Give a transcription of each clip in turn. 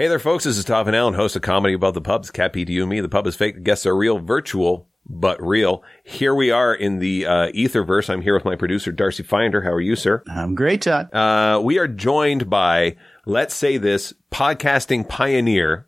Hey there, folks. This is Todd Allen, host of Comedy About the Pubs. Cat P to you and me. The pub is fake. The guests are real, virtual, but real. Here we are in the uh, Etherverse. I'm here with my producer, Darcy Finder. How are you, sir? I'm great, Todd. Uh, we are joined by, let's say this, podcasting pioneer.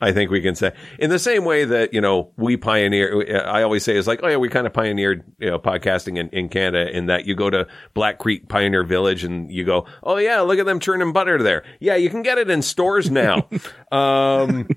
I think we can say in the same way that, you know, we pioneer, I always say is like, oh yeah, we kind of pioneered, you know, podcasting in, in Canada in that you go to Black Creek Pioneer Village and you go, oh yeah, look at them churning butter there. Yeah, you can get it in stores now. um,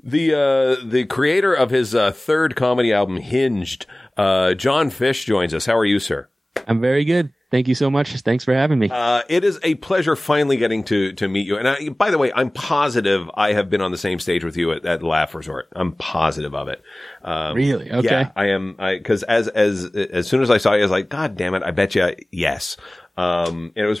the, uh, the creator of his, uh, third comedy album, Hinged, uh, Jon Fisch joins us. How are you, sir? I'm very good. Thank you so much. Thanks for having me. Uh, it is a pleasure finally getting to to meet you. And I, by the way, I'm positive I have been on the same stage with you at, at Laugh Resort. I'm positive of it. Um, really? Okay. Yeah, I am. I because as as as soon as I saw you, I was like, God damn it! I bet you yes. Um, and it was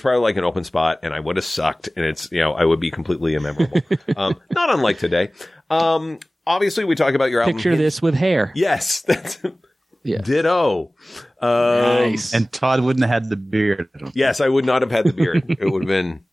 probably like an open spot, and I would have sucked, and it's you know I would be completely immemorable. um, not unlike today. Um, obviously, we talk about your album. Picture this with hair. Yes, that's yeah. Ditto. Um, nice. And Todd wouldn't have had the beard. Yes, I would not have had the beard. it would have been.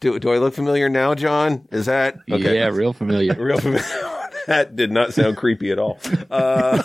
Do, do I look familiar now, Jon? Is that okay? Yeah, real familiar. real familiar. that did not sound creepy at all. Uh,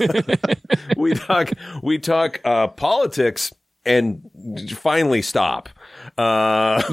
we talk. We talk uh, politics and finally stop. Uh,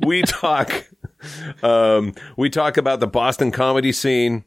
we talk. Um, we talk about the Boston comedy scene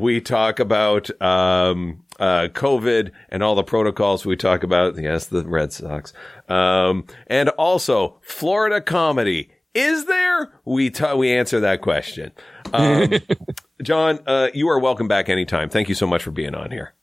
we talk about um, uh, COVID and all the protocols. We talk about yes, the Red Sox, um, and also Florida comedy. Is there? We t- we answer that question. Um, Jon, uh, you are welcome back anytime. Thank you so much for being on here.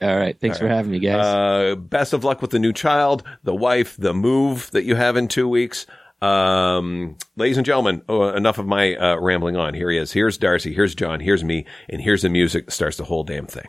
All right. Thanks all for right. having me, guys. Uh, best of luck with the new child, the wife, the move that you have in two weeks. Um, ladies and gentlemen, oh, enough of my uh, rambling on. Here he is. Here's Darcy. Here's Jon. Here's me. And here's the music that starts the whole damn thing.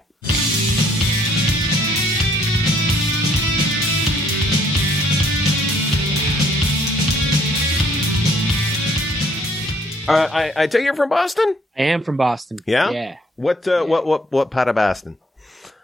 Uh, I, I take you're from Boston. I am from Boston. Yeah. Yeah. What uh, yeah. what what what part of Boston?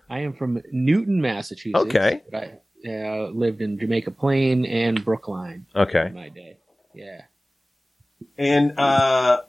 I am from Newton, Massachusetts. Okay. I uh, lived in Jamaica Plain and Brookline. Okay. my day. Yeah. And uh,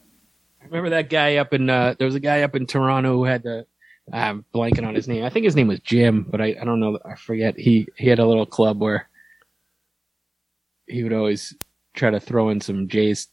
remember that guy up in uh, there was a guy up in Toronto who had the I'm blanking on his name. I think his name was Jim, but I, I don't know. I forget. He he had a little club where he would always try to throw in some Jays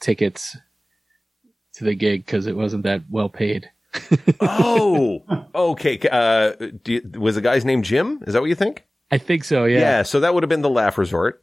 tickets to the gig because it wasn't that well paid. oh, okay. Uh, you, was the guy's name Jim? Is that what you think? I think so. Yeah. Yeah. So that would have been the Laugh Resort.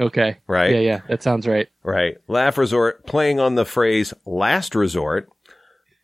Okay. Right. Yeah, yeah. That sounds right. Right. Laugh Resort playing on the phrase last resort.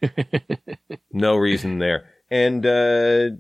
no reason there. And uh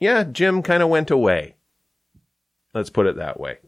yeah, Jim kind of went away. Let's put it that way.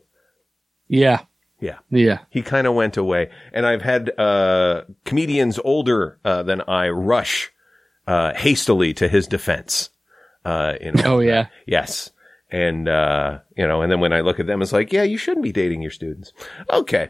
Yeah. Yeah. Yeah. He kind of went away. And I've had uh comedians older uh, than I rush uh hastily to his defense. Uh know. Oh yeah. Yes. And, uh, you know, and then when I look at them, it's like, yeah, you shouldn't be dating your students. Okay.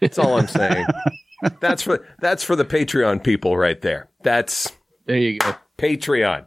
That's all I'm saying. that's for, that's for the Patreon people right there. That's, there you go. Patreon.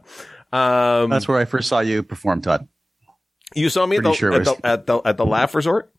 Um, that's where I first saw you perform, Todd. You saw me at the, sure at, the, at, the, at the Laugh Resort?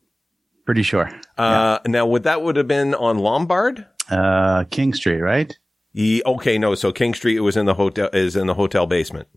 Pretty sure. Uh, yeah. now would that would have been on Lombard? Uh, King Street, right? Yeah, okay, no. So King Street, it was in the hotel, is in the hotel basement.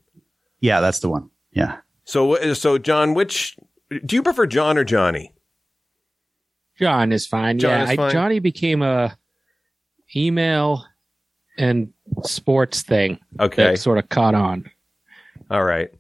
Yeah, that's the one. Yeah. So, so Jon, which do you prefer, Jon or Johnny? Jon is fine. Jon yeah, is fine. I, Johnny became a email and sports thing. Okay, that sort of caught on. All right,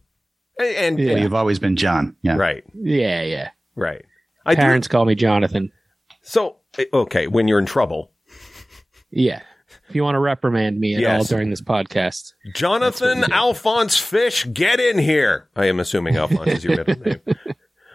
and, and yeah. you've always been Jon. Yeah, right. Yeah, yeah, right. I Parents do, call me Jonathan. So eh, okay, when you're in trouble. Yeah if you want to reprimand me at yes. all during this podcast. Jonathan Alphonse Fisch, get in here. I am assuming Alphonse is your middle name.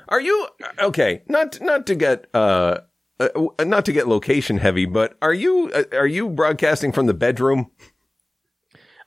Are you okay? Not not to get uh, uh not to get location heavy, but are you uh, are you broadcasting from the bedroom?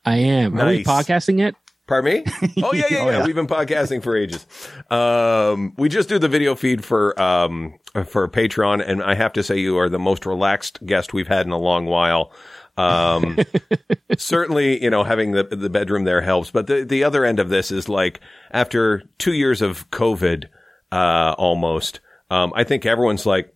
I am. Nice. Are we podcasting yet? Pardon me? Oh yeah, yeah, oh, yeah. We've been podcasting for ages. Um, we just do the video feed for um for Patreon, and I have to say you are the most relaxed guest we've had in a long while. Um, certainly, you know, having the the bedroom there helps. But the the other end of this is like after two years of COVID, uh, almost. Um, I think everyone's like,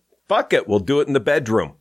fuck it, we'll do it in the bedroom.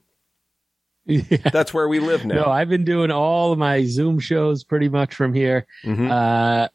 Yeah. That's where we live now. No. I've been doing all of my Zoom shows pretty much from here. Mhm. Uh,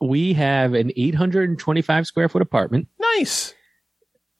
we have an 825 square foot apartment, nice.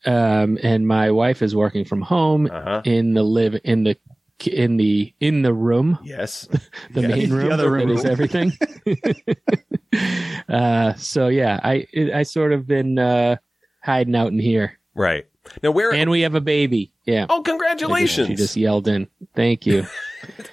um, and my wife is working from home Uh huh. in the live in the in the in the room, Yes. the Yeah. main room, The room other room. is everything. uh, so yeah, I I sort of been uh, hiding out in here, Right. Now where? and we have a baby. Yeah. oh, congratulations! She just yelled in. Thank you.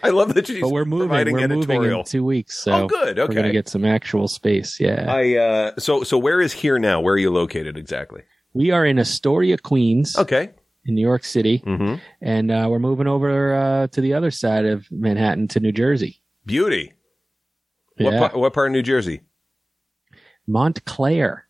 I love that she's but we're moving. providing We're moving editorial. in two weeks, so oh, good. Okay. we're gonna get some actual space. Yeah. I uh. So so where is here now? Where are you located exactly? we are in Astoria, Queens, Okay. In New York City, Mm-hmm. and uh, we're moving over uh, to the other side of Manhattan to New Jersey. Beauty. What Yeah. part, what part of New Jersey? Montclair.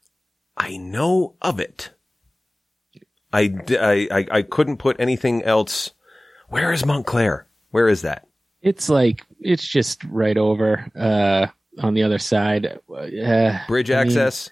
I know of it. I, I, I couldn't put anything else. Where is Montclair? Where is that? It's like it's just right over uh, on the other side. Uh, Bridge I mean, access?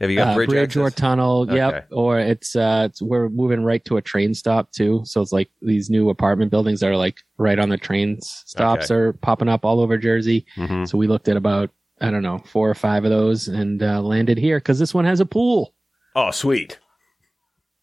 Have you got uh, bridge, bridge or tunnel. Okay. Yep. Or it's uh, it's we're moving right to a train stop too. So it's like these new apartment buildings that are like right on the train s- stops are popping up all over Jersey. Mhm. So we looked at about I don't know four or five of those and uh, landed here because this one has a pool. Oh, sweet.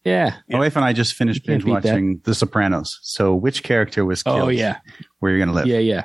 Yeah. My wife and I just finished binge beat that. watching The Sopranos. So, which character was killed? Oh yeah. Where you're going to live? Yeah, yeah.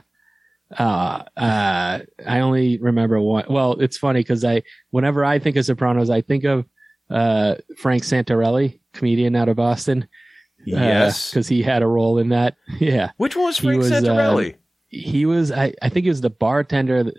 Uh, uh, I only remember one. Well, it's funny because I, whenever I think of Sopranos, I think of uh, Frank Santarelli, comedian out of Boston. Yes. because he had a role in that. Yeah, Which one was he Frank was, uh, Santarelli? he was. I, I think he was the bartender,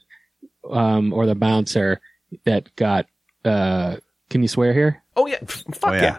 um, or the bouncer that got. Uh, can you swear here? oh, yeah. Fuck Oh, yeah. yeah.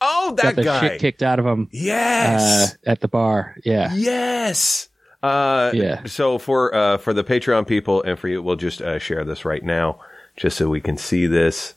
Oh, that got the guy. shit kicked out of him uh, yes. at the bar. Yeah, Yes. Uh, Yeah. So for uh, for the Patreon people and for you, we'll just uh, share this right now, just so we can see this.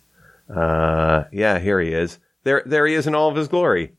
Uh, yeah, here he is. There, there he is in all of his glory.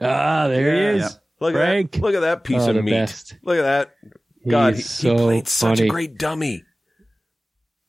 ah, there Yeah. he Yeah. is. Look at that! Look at that piece Oh, of meat. best. Look at that! God, he, He's he so played such a great dummy.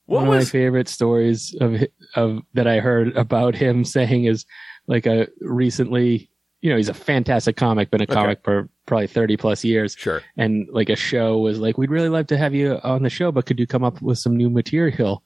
What One of my favorite stories of of that I heard about him saying is like a recently, you know, he's a fantastic comic, been a Okay. comic for probably thirty plus years, Sure. and like a show was like, we'd really love to have you on the show, but could you come up with some new material?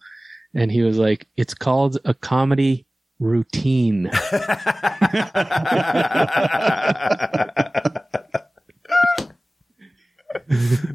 And he was like, it's called a comedy routine.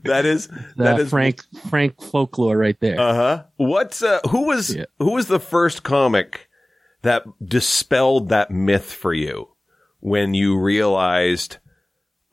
that is That that is Frank Frank folklore right there. Uh huh. What's uh, who was Yeah. who was the first comic that dispelled that myth for you when you realized,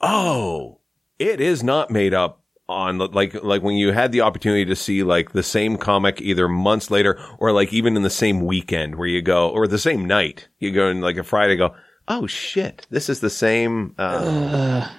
oh, it is not made up on like like when you had the opportunity to see like the same comic either months later or like even in the same weekend where you go or the same night you go in like a Friday go oh shit this is the same uh, Uh,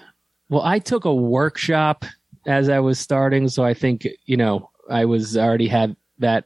well, I took a workshop as I was starting, so I think you know I was already had that.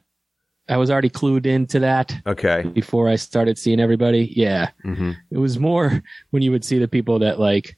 I was already clued into that okay before I started seeing everybody. Yeah, hmm it was more when you would see the people that like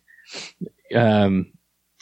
um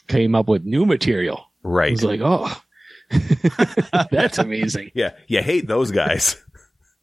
came up with new material. Right. It was like, oh, that's amazing. yeah you hate those guys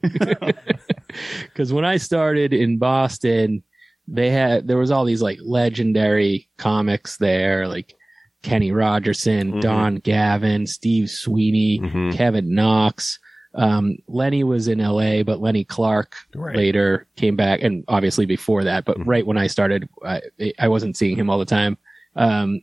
Because when I started in Boston, they had there was all these like legendary comics there, like Kenny Rogerson, Mhm. Don Gavin, Steve Sweeney, Mhm. Kevin Knox. Um, Lenny was in L.A., but Lenny Clarke Right. later came back, and obviously before that. But Mhm. right when I started, I, I wasn't seeing him all the time. Um,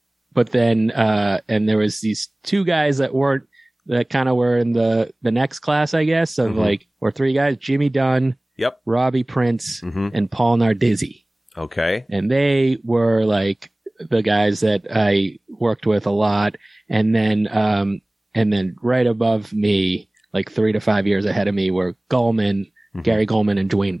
but then, uh, and there was these two guys that weren't that kind of were in the the next class, I guess, of Mhm. like or three guys: Jimmy Dunn, Yep. Robbie Printz, hmm and Paul Nardizzi. Okay. And they were like the guys that I worked with a lot. And then, um, and then right above me, like three to five years ahead of me, were Gulman, Mhm. Gary Gulman, and Dwayne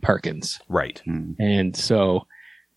Perkins. Right. Hmm. And so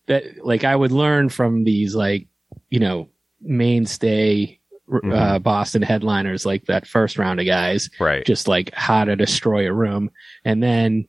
that, like, I would learn from these, like, you know, mainstay Mm-hmm. uh, Boston headliners, like that first round of guys, Right. just like how to destroy a room. And then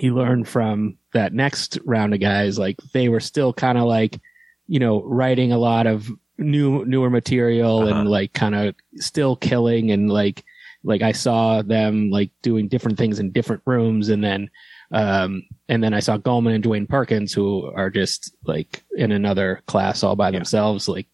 you learn from that next round of guys, like they were still kind of like, you know, writing a lot of new, newer material Uh-huh. and like kind of still killing. And like, like I saw them like doing different things in different rooms. And then Um, and then I saw Gulman and Dwayne Perkins, who are just like in another class all by themselves, like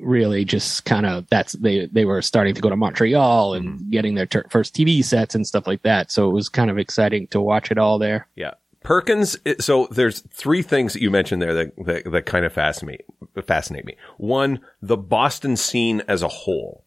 really just kind of that's they they were starting to go to Montreal and getting their ter- first TV sets and stuff like that. So it was kind of exciting to watch it all there. Yeah. Perkins. So there's three things that you mentioned there that, that, that kind of fascinate, fascinate me. One, the Boston scene as a whole.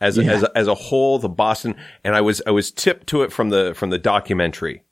As, Yeah. as, a, as a whole, the Boston, and I was, I was tipped to it from the, from the documentary,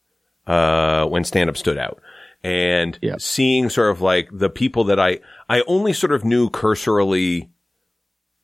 uh, when stand up stood out and Yeah. seeing sort of like the people that I, I only sort of knew cursorily,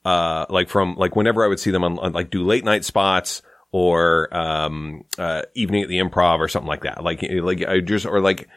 uh, like from, like whenever I would see them on, on like do late night spots or, um, uh, evening at the improv or something like that. Like, like I just, or like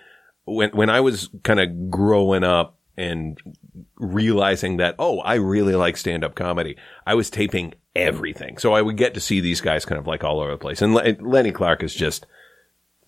when, when I was kind of growing up and realizing that, oh, I really like stand up comedy, I was taping everything. So I would get to see these guys kind of like all over the place. And Le- Lenny Clarke is just,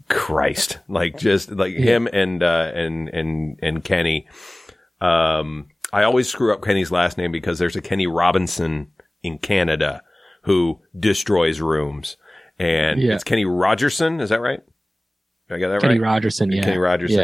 Christ, like just like him and, uh, and, and, and Kenny. Um, I always screw up Kenny's last name because there's a Kenny Robinson in Canada who destroys rooms. And Yeah. it's Kenny Rogerson. Is that right? Did I get that right? Kenny right? Rogerson, yeah, Kenny Rogerson.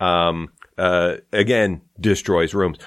yeah, um, uh, again, destroys rooms.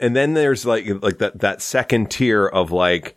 And then there's like, like that, that second tier of like,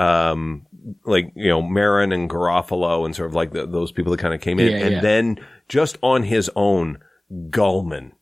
um, like, you know, Marin and Garofalo and sort of like the, those people that kind of came in. Yeah, and yeah. then just on his own, Gulman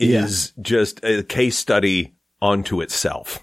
is just a case study onto itself.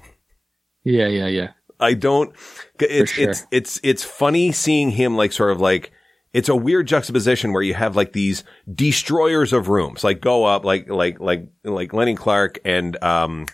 yeah, yeah, yeah. I don't. It's sure. it's it's it's funny seeing him like sort of like it's a weird juxtaposition where you have like these destroyers of rooms like go up like like like like Lenny Clarke and um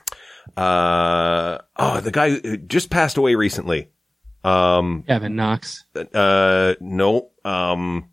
uh oh the guy who just passed away recently um Kevin Knox. uh no um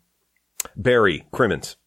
Barry Crimmins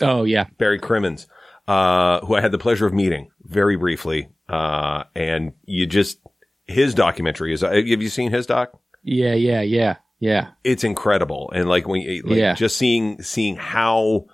Oh yeah, Barry Crimmins uh who I had the pleasure of meeting very briefly uh and you just his documentary is uh, have you seen his doc yeah, yeah, yeah, yeah. it's incredible and like when you like Yeah. just seeing seeing how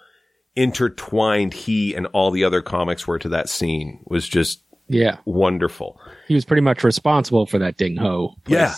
intertwined he and all the other comics were to that scene was just Yeah, wonderful he was pretty much responsible for that Ding Ho. place Yeah.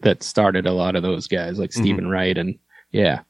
that started a lot of those guys like Steven Wright and yeah.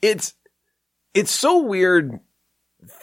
it's it's so weird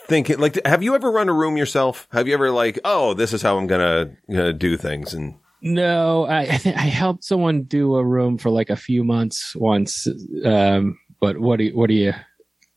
thinking like have you ever run a room yourself have you ever like oh this is how i'm gonna gonna do things and No, I I, I helped someone do a room for like a few months once. Um, but what do you, what do you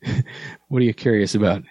what are you curious about?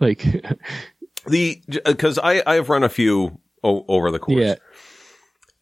Like, the because i i've run a few o- over the course yeah,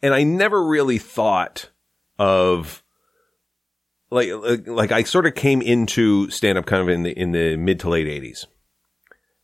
and I never really thought of like like, like I sort of came into stand up kind of in the in the mid to late 80s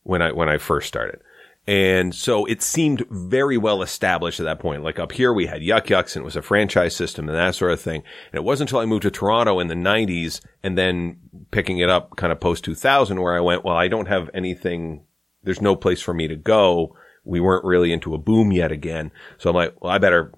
when I when I first started. And so it seemed very well established at that point. Like up here we had Yuk Yuks and it was a franchise system and that sort of thing. And it wasn't until I moved to Toronto in the 90s and then picking it up kind of post 2000 where I went, well, I don't have anything there's no place for me to go. We weren't really into a boom yet again. So I'm like, well, I better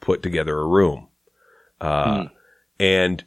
put together a room. Uh, and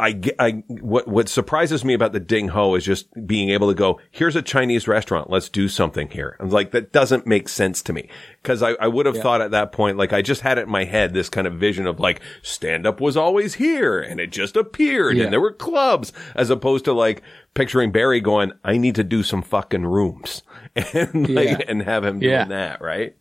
I, I, what, what surprises me about the Ding Ho is just being able to go, here's a Chinese restaurant. Let's do something here. I'm like, that doesn't make sense to me. Cause I, I would have thought at that point, like I just had it in my head, this kind of vision of like stand up was always here and it just appeared Yeah. and there were clubs as opposed to like picturing Barry going, I need to do some fucking rooms and like, Yeah. and have him Yeah. doing that. Right.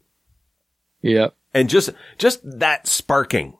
yeah, And just, just that sparking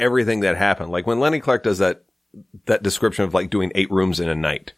everything that happened. Like when Lenny Clarke does that, that description of like doing eight rooms in a night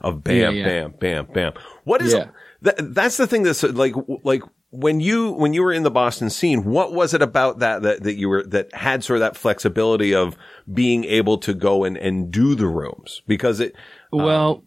of bam, Yeah, yeah. bam, bam, bam. What is, Yeah. that, that's the thing that's like, like when you, when you were in the Boston scene, what was it about that, that, that you were, that had sort of that flexibility of being able to go and, and do the rooms? Because it, um, Well,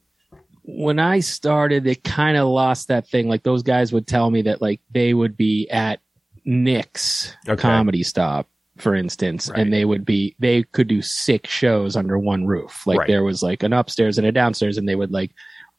when I started, it kind of lost that thing. Like those guys would tell me that like they would be at Nick's Okay. comedy stop, for instance, Right. and they would be they could do six shows under one roof. Like Right. there was like an upstairs and a downstairs, and they would like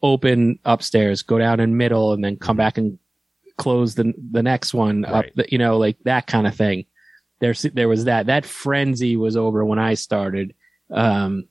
open upstairs, go down in middle, and then come back and close the the next one up. The, you know, like that kind of thing. There's there was that that frenzy was over when I started. Um,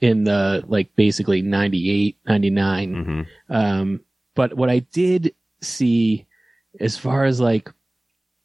in the like basically 98 99 mhm. um but what i did see as far as like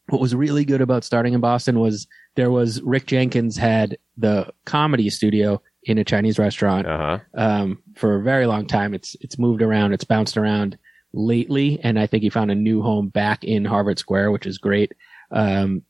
what was really good about starting in boston was there was rick jenkins had the comedy studio in a Chinese restaurant Uh huh. um, for a very long time. It's it's moved around, it's bounced around lately, and I think he found a new home back in Harvard Square, which is great. Um,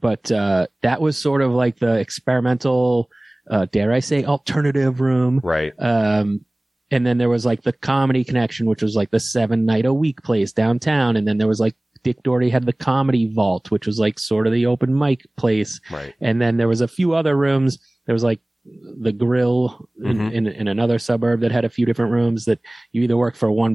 but uh, that was sort of like the experimental, uh, dare I say, alternative room. Right. Um, and then there was like the comedy connection, which was like the seven night a week place downtown. And then there was like Dick Doherty had the comedy vault, which was like sort of the open mic place. Right. And then there was a few other rooms. There was like the grill in, Mhm. in, in another suburb that had a few different rooms that you either worked for one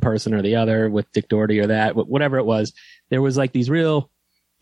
person or the other with Dick Doherty or that, whatever it was. There was like these real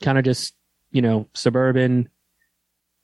kind of just, you know, suburban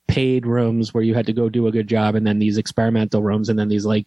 paid rooms where you had to go do a good job and then these experimental rooms and then these like,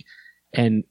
and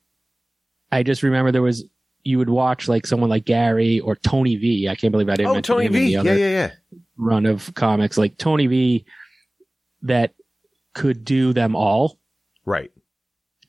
I just remember there was, you would watch like someone like Gary or Tony V. I can't believe I didn't Oh, mention Tony him V. Yeah, yeah, yeah. run of comics like Tony V that could do them all. Right.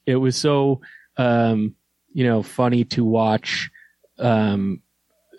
It was so um you know funny to watch um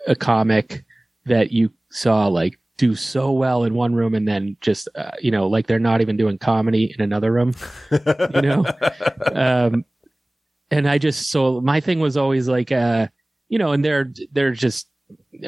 a comic that you saw like do so well in one room and then just uh, you know like they're not even doing comedy in another room you know um and i just so my thing was always like uh you know and they're they're just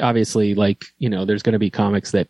obviously like you know there's going to be comics that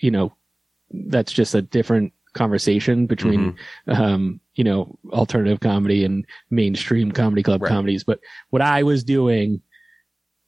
you know that's just a different conversation between Mm-hmm. um you know alternative comedy and mainstream comedy club Right. comedies but what i was doing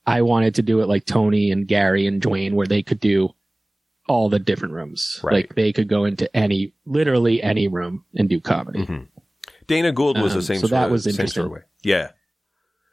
i wanted to do it like tony and gary and dwayne where they could do all the different rooms Right. like they could go into any literally any room and do comedy Mhm. Dana Gould was the Um, same. so that sort- was same interesting. sort of way. Yeah.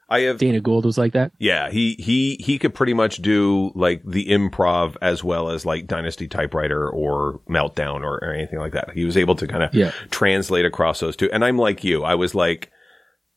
I have dana gould was like that Yeah, he he he could pretty much do like the improv as well as like Dynasty Typewriter or Meltdown or, or anything like that. He was able to kind of Yeah. translate across those two. And I'm like you. I was like,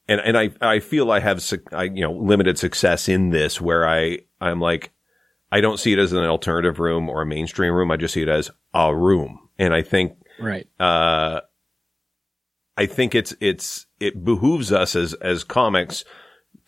and and I I feel I have I, you know limited success in this where I I'm like I don't see it as an alternative room or a mainstream room. I just see it as a room. And I think right uh, I think it's it's it behooves us as as comics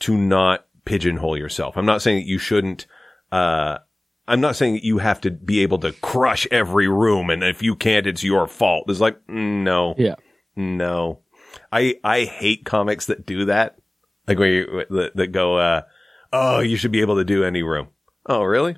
to not pigeonhole yourself. I'm not saying that you shouldn't. Uh, I'm not saying that you have to be able to crush every room, and if you can't, it's your fault. It's like no, Yeah. no. I I hate comics that do that. Like where you, that, that go, uh, oh, you should be able to do any room. Oh, really?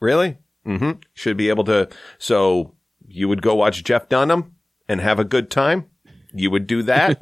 Really? Mm-hmm. Should be able to. So you would go watch Jeff Dunham and have a good time. You would do that,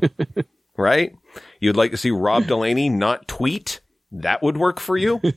right? You'd like to see Rob Delaney not tweet. That would work for you.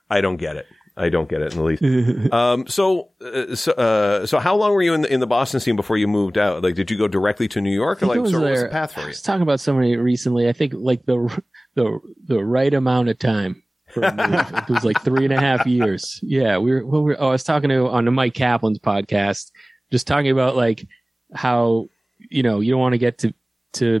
I don't get it. I don't get it in the least. Um, so, uh, so, uh, so how long were you in the, in the Boston scene before you moved out? Like, did you go directly to New York or I like, was what's the path for you? was talking about somebody recently. I think like the the the right amount of time. For a move. it was like three and a half years. Yeah, we were. Well, we were oh, I was talking to on the Mike Kaplan's podcast, just talking about like how you know you don't want to get to to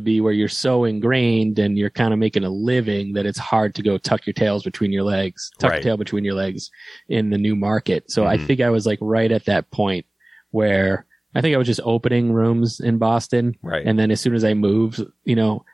be where you're so ingrained and you're kind of making a living that it's hard to go tuck your tails between your legs, tuck Right. your tail between your legs in the new market. So I Mhm. think I was like right at that point where I think I was just opening rooms in Boston Right. and then as soon as I moved, you know,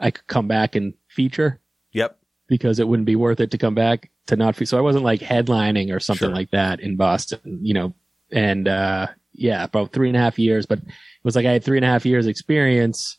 I could come back and feature yep. because it wouldn't be worth it to come back to not feature. So I wasn't like headlining or something Sure. like that in Boston, you know, and, uh, yeah, about three and a half years, but it was like I had three and a half years experience,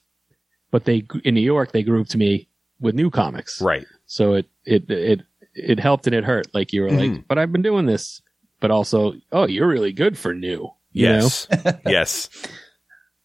but they, in New York, they grouped me with new comics. Right. So it, it, it, it helped and it hurt. Like you were Mhm. like, but I've been doing this, but also, oh, you're really good for new. You? Yes. yes.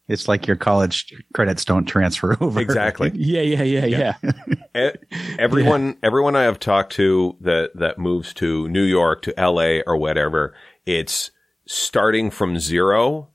It's like your college credits don't transfer over. Exactly. Yeah, yeah, yeah, yeah. E- everyone everyone I have talked to that that moves to New York to LA or whatever, it's starting from zero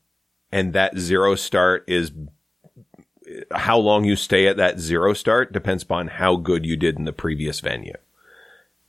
and that zero start is how long you stay at that zero start depends upon how good you did in the previous venue.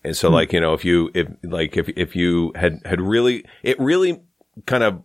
And so hmm. like, you know, if you if like if if you had had really it really kind of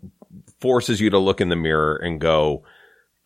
forces you to look in the mirror and go,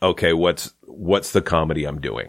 okay, what's what's the comedy I'm doing?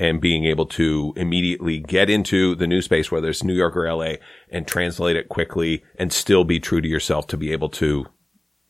And being able to immediately get into the new space, whether it's New York or LA, and translate it quickly and still be true to yourself to be able to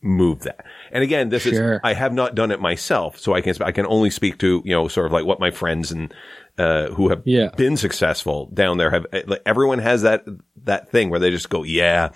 move that. And again, this is I have not done it myself, so I can, I can only speak to, you know, sort of like what my friends and, uh, who have Yeah. been successful down there have, like, everyone has that, that thing where they just go, yeah,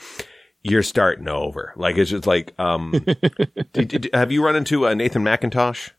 you're starting over. Like, it's just like, um, did, did- have you run into uh, Nathan Macintosh?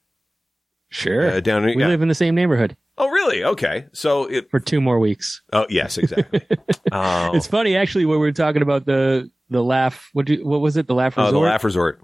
Sure. Uh, down in, we yeah. live in the same neighborhood oh, really? Okay. So it. for two more weeks. Oh, yes, exactly. oh, It's funny actually when we were talking about the the laugh. What do, what was it? The laugh resort. oh, the Laugh Resort.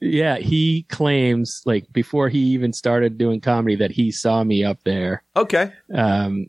Yeah, he claims like before he even started doing comedy that he saw me up there Okay. um,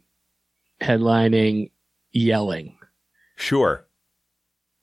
headlining, yelling. Sure.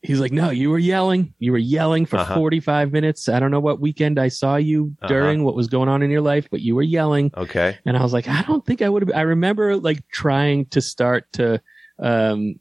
He's like, "No, you were yelling. You were yelling for Uh-huh. 45 minutes. I don't know what weekend I saw you Uh-huh. during, what was going on in your life, but you were yelling." Okay. And I was like, "I don't think I would have." I remember like trying to start to um,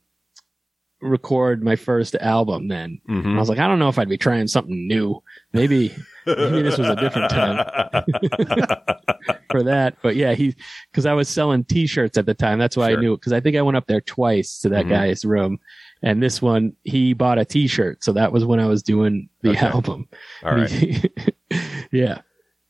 record my first album then. Mhm. I was like, I don't know if I'd be trying something new. Maybe maybe this was a different time. for that. But yeah, he because I was selling T-shirts at the time. That's why Sure. I knew it because I think I went up there twice to that Mhm. guy's room, and this one he bought a T-shirt, so that was when I was doing the Okay. album. All right. yeah,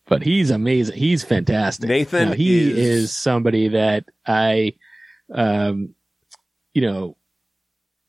but he's amazing. He's fantastic. Nathan Now, he is- is somebody that I, um, you know,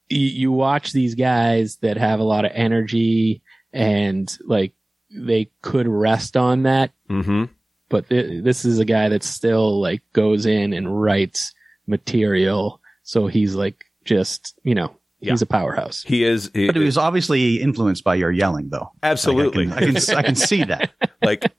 you, you watch these guys that have a lot of energy and like they could rest on that Mm-hmm. but th- this is a guy that still like goes in and writes material. So he's like just you know he's a powerhouse. He is. He, But he was obviously influenced by your yelling, though. absolutely. Like, I, can, I, can, I can see that. like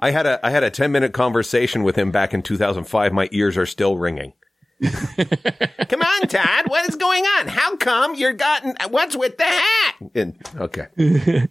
I had a I had a ten minute conversation with him back in 2005. My ears are still ringing. come on, Todd. What is going on? How come you're gotten? What's with the hat? And, okay.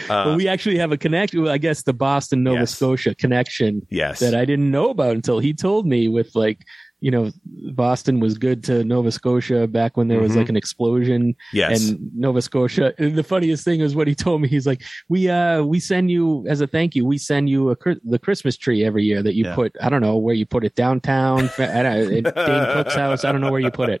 but we actually have a connection. I guess the Boston Nova Yes. Scotia connection Yes. that I didn't know about until he told me. With like you know Boston was good to Nova Scotia back when there was Mhm. like an explosion yes. and Nova Scotia. and The funniest thing is what he told me. He's like, "We uh we send you as a thank you. We send you a the Christmas tree every year that you Yeah. put. I don't know where you put it downtown. I don't, Dane Cook's house. I don't know where you put it.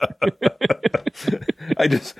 I just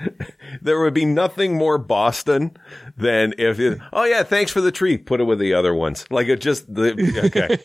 there would be nothing more Boston than if it, oh yeah, thanks for the tree. Put it with the other ones. Like it just the okay.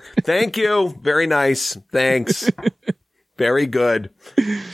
Thank you. Very nice. Thanks. Very good.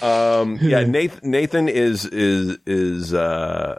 Um yeah, Nathan Nathan is is is uh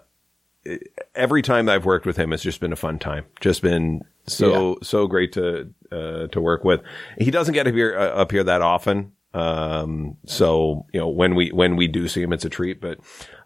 every time I've worked with him it's just been a fun time. Just been so so great to uh to work with. He doesn't get up here uh, up here that often. Um so, you know, when we when we do see him it's a treat, but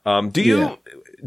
um do you Yeah.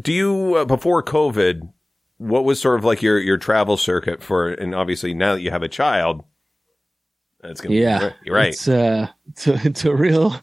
do you uh, before COVID what was sort of like your your travel circuit for and obviously now that you have a child that's to Yeah, be you're right. It's uh, it's a, it's a real.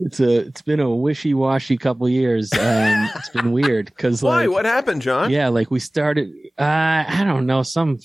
It's a. It's been a wishy washy couple years. Um, it's been weird because Why? like what happened, Jon? yeah, like we started. Uh, I don't know some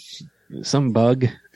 some bug.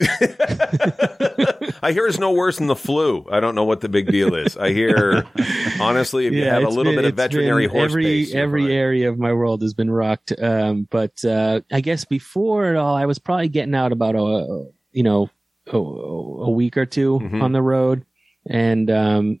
I hear it's no worse than the flu. I don't know what the big deal is. I hear, honestly, if you have a little been- bit of veterinary horse every you're every fine. area of my world has been rocked. Um, but uh, I guess before it all, I was probably getting out about a you know a, a week or 2 Mhm. on the road and um,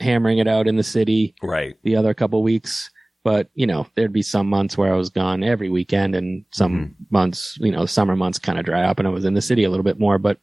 hammering it out in the city. right. The other couple weeks. But you know, there'd be some months where I was gone every weekend, and some Mm-hmm. months, you know, summer months kind of dry up, and I was in the city a little bit more. But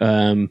um,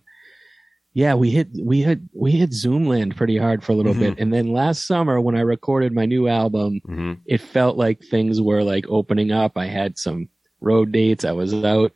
yeah, we hit we hit we hit Zoomland pretty hard for a little Mhm. bit, and then last summer when I recorded my new album, hmm it felt like things were like opening up. I had some road dates. I was out,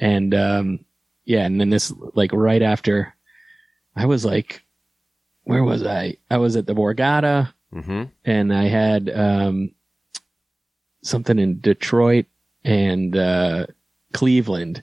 and um, yeah, and then this like right after, I was like, where was I? I was at the Borgata hmm and I had um, something in Detroit and uh, Cleveland,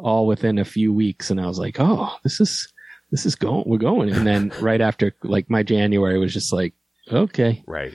all within a few weeks, and I was like, "Oh, this is this is going, we're going." And then right after, like my January was just like, "Okay, Right.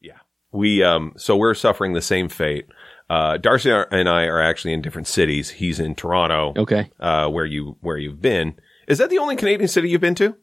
Yeah. We um. So we're suffering the same fate. Uh, Darcy and I are actually in different cities. He's in Toronto, okay." uh, where you where you've been. Is that the only Canadian city you've been to?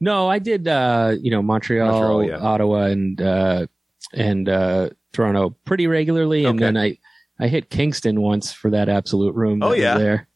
No, I did. Uh, you know, Montreal, Montreal, yeah. Ottawa, and uh, and uh, Toronto pretty regularly, and then I I hit Kingston once for that Absolute Room. Oh, that was yeah. there.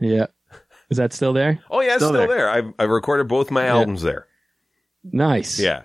Yeah, is that still there? Oh yeah, it's still, Still there. there. I've I've recorded both my Yeah. albums there. Nice. Yeah.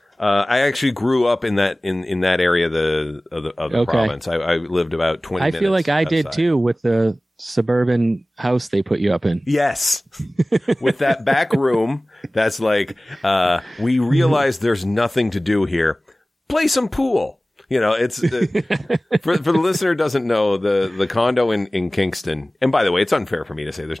Uh, I actually grew up in that in, in that area of the of the, of the Okay. province. I, I lived about twenty. I minutes feel like I did too with the suburban house they put you up in. Yes, with that back room. That's like uh, we realize there's nothing to do here. Play some pool. You know, it's uh, for for the listener who doesn't know the the condo in in Kingston. And by the way, it's unfair for me to say there's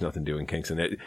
nothing to do in Kingston. It,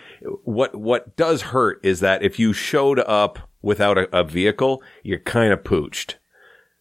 what what does hurt is that if you showed up without a, a vehicle, you're kind of pooched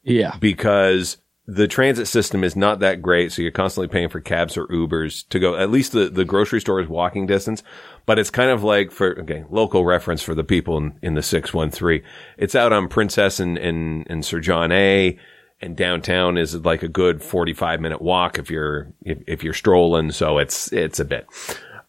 yeah. because the transit system is not that great. So you're constantly paying for cabs or Ubers to go. At least the, the grocery store is walking distance, but it's kind of like for, okay, local reference for the people in, in the 613. It's out on Princess and, and, and Sir John A. And downtown is like a good 45 minute walk if you're, if, if you're strolling. So it's, it's a bit.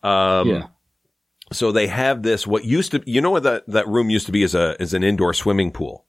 Um, yeah. so they have this, what used to, you know what that, that room used to be is a, is an indoor swimming pool.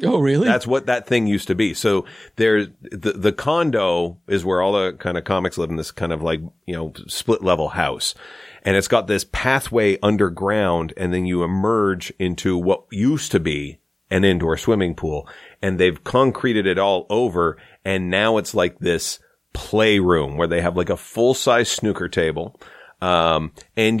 Oh, really? That's what that thing used to be. So there's the the condo is where all the kind of comics live in this kind of like you know split level house, and it's got this pathway underground, and then you emerge into what used to be an indoor swimming pool, and they've concreted it all over, and now it's like this playroom where they have like a full size snooker table, um, and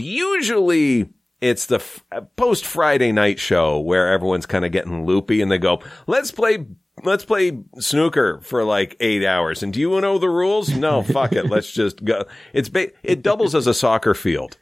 usually it's the f- post Friday night show where everyone's kind of getting loopy and they go, let's play, let's play snooker for like eight hours. And do you know the rules? No, fuck it. Let's just go. It's, ba- it doubles as a soccer field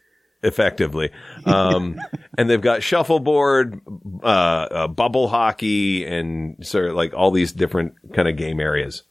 effectively. Um, and they've got shuffleboard, uh, uh, bubble hockey and sort of like all these different kind of game areas.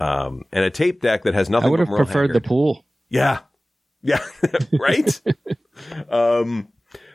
Um, and a tape deck that has nothing to do with I would have preferred Haggard. the pool. Yeah. Yeah. right? um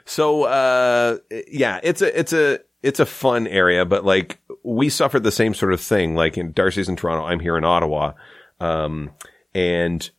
so uh yeah, it's a it's a it's a fun area, but like we suffered the same sort of thing. Like in Darcy's in Toronto, I'm here in Ottawa. Um and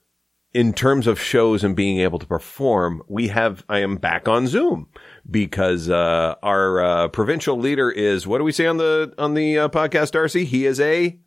in terms of shows and being able to perform, we have I am back on Zoom because uh our uh provincial leader is what do we say on the on the uh, podcast Darcy? He is a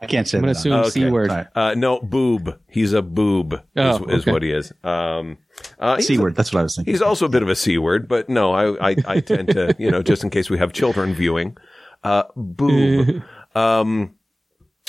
I can't say I'm going to assume Okay. C word. Uh no boob. He's a boob Oh, is, is okay. what he is. Um uh, he's C a- word. That's what I was thinking. He's also a bit of a c word, but no, I, I, I tend to, you know, just in case we have children viewing, uh, boob. um,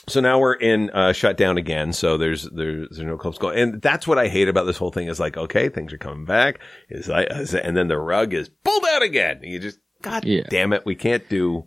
so now we're in uh, shutdown again. So there's there's there's no clubs going, and that's what I hate about this whole thing. Is like, okay, things are coming back, is like, is- and then the rug is pulled out again. You just, God Yeah. damn it, we can't do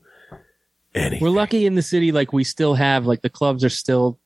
anything. We're lucky in the city, like we still have, like the clubs are still,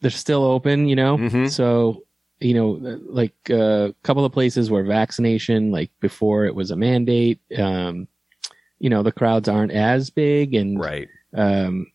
they're still open, you know? Mhm. So, you know, like a couple of places where vaccination, like before it was a mandate, um, you know, the crowds aren't as big and, right. um,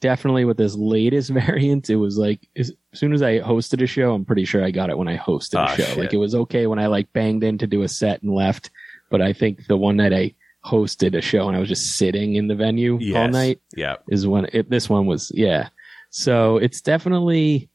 definitely with this latest variant, it was like as soon as I hosted a show, I'm pretty sure I got it when I hosted a Ah, show. shit. Like it was okay when I like banged in to do a set and left, but I think the one night I hosted a show and I was just sitting in the venue all night Yeah. is when it, this one was yeah. So it's definitely,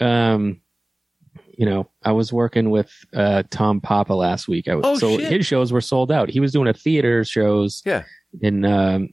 um, you know, I was working with uh, Tom Papa last week. I was, Oh, so shit. his shows were sold out. He was doing a theater shows Yeah. in um,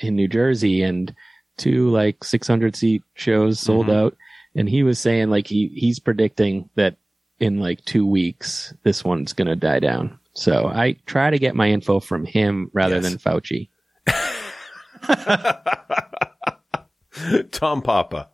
in New Jersey and two like 600 seat shows sold Mhm. out. And he was saying like he he's predicting that in like two weeks this one's gonna die down. So I try to get my info from him rather Yes. than Fauci. Tom Papa,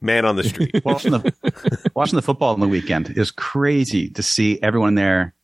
man on the street. watching the watching the football on the weekend is crazy to see everyone there.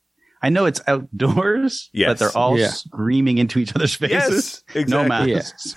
I know it's outdoors, Yes. but they're all Yeah. screaming into each other's faces. yes. No Exactly. masks.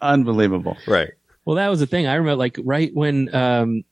Unbelievable. Right. Well, that was the thing. I remember like right when, um,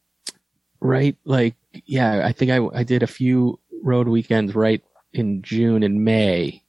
right, like, yeah, I think I, I did a few road weekends right in June and May.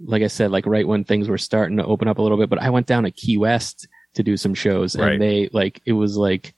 Like I said, like right when things were starting to open up a little bit, but I went down to Key West to do some shows Right. and they like, it was like,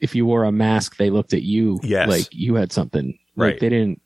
if you wore a mask, they looked at you Yes. like you had something. Right. Like they didn't,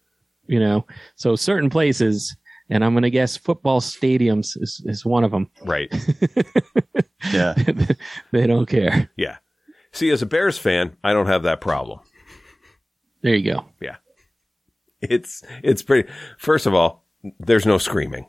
you know, so certain places, and I'm going to guess football stadiums is, is one of them. Right. Yeah. they don't care. Yeah. See, as a Bears fan, I don't have that problem. There you go. Yeah. It's it's pretty. First of all, there's no screaming.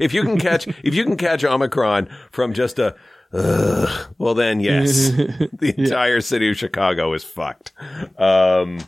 if you can catch if you can catch Omicron from just a, Ugh, well then yes, the entire city of Chicago is fucked. Um,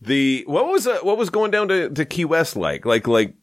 the what was uh, what was going down to, to Key West like like like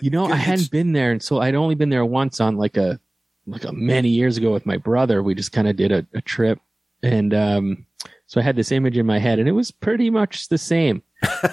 You know, I hadn't been there, and so I'd only been there once on like a like a many years ago with my brother. We just kind of did a, a trip, and um, so I had this image in my head, and it was pretty much the same.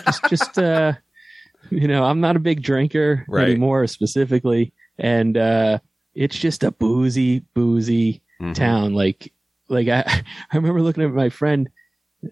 just, just uh, you know, I'm not a big drinker Right. anymore, specifically, and uh, it's just a boozy, boozy Mhm. town. Like, like I, I remember looking at my friend,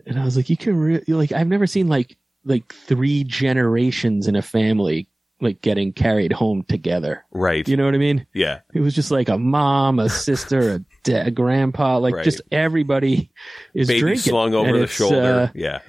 and I was like, you can re- like I've never seen like like three generations in a family like getting carried home together. Right. You know what I mean? yeah. It was just like a mom, a sister, a a grandpa, like Right. just everybody is Baby drinking. slung over And the shoulder. uh, yeah.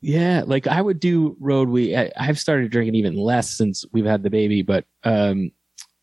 yeah, like I would do road week. I, I've started drinking even less since we've had the baby, but um,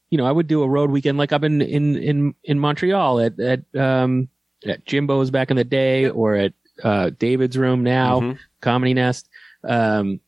you know, I would do a road weekend like I've been in in in Montreal at at um at Jimbo's back in the day, or at uh David's room now, Mhm. Comedy Nest. Um,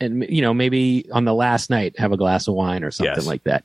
and you know, maybe on the last night have a glass of wine or something Yes. like that.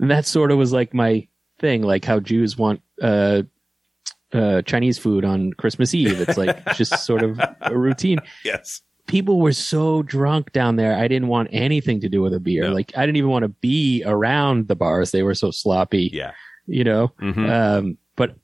And that sort of was like my thing, like how Jews want uh uh Chinese food on Christmas Eve. It's like just sort of a routine Yes. people were so drunk down there. I didn't want anything to do with a beer. No. Like I didn't even want to be around the bars. They were so sloppy, Yeah. you know. Mhm. Um, but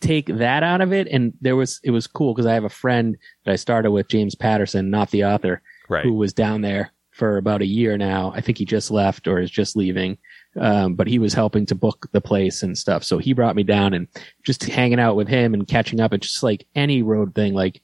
take that out of it, and there was it was cool because I have a friend that I started with, James Patterson, not the author, right. who was down there for about a year now. I think he just left or is just leaving. Um, but he was helping to book the place and stuff. So he brought me down and just hanging out with him and catching up. It's just like any road thing. Like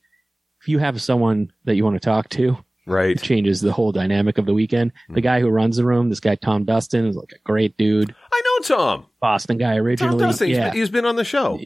if you have someone that you want to talk to, right. it changes the whole dynamic of the weekend. Hmm. The guy who runs the room, this guy Tom Dustin, is like a great dude, I know Tom. Boston guy originally. Tom. Dustin. He's yeah, been- he's been on the show.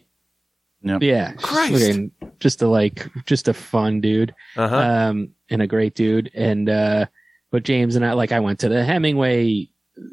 Yeah, Christ. Fucking just a like, just a fun dude, Uh huh. um, and a great dude. And uh, but James and I, like, I went to the Hemingway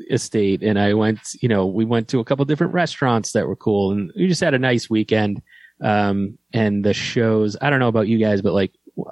estate, and I went, you know, we went to a couple different restaurants that were cool, and we just had a nice weekend. Um, and the shows, I don't know about you guys, but like,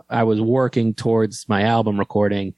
I was working towards my album recording,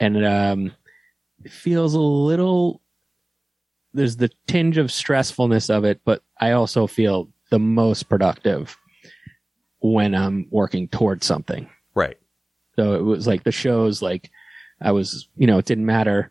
and um, it feels a little. There's the tinge of stressfulness of it, but I also feel the most productive when I'm working towards something. right. So it was like the shows, like I was, you know, it didn't matter.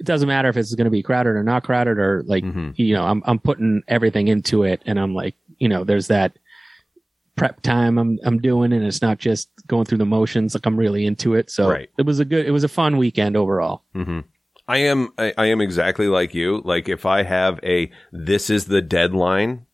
It doesn't matter if it's going to be crowded or not crowded, or like, Mhm. you know, I'm I'm putting everything into it, and I'm like, you know, there's that prep time I'm I'm doing, and it's not just going through the motions. Like I'm really into it. So Right. it was a good, it was a fun weekend overall. hmm I am I, I am exactly like you. Like if I have a this is the deadline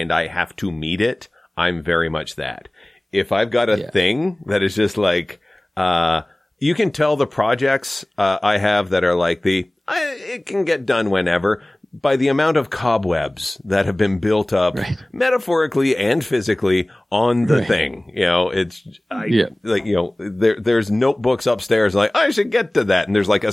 and I have to meet it, I'm very much that. If I've got a Yeah. thing that is just like uh you can tell the projects uh, I have that are like the I, it can get done whenever by the amount of cobwebs that have been built up Right. metaphorically and physically on the Right. thing. You know, it's I, Yeah. like you know there there's notebooks upstairs like I should get to that and there's like a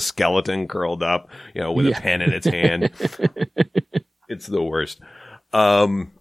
skeleton curled up, you know, with a pen in its hand. it's the worst. Um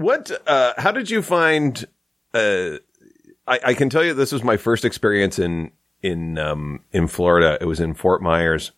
what uh how did you find uh I, I can tell you this was my first experience in in um in Florida. It was in Fort Myers.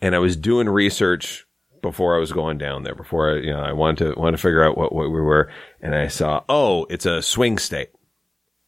And I was doing research before I was going down there, before I, you know, I wanted to wanted to figure out what, what we were, and I saw, oh, it's a swing state,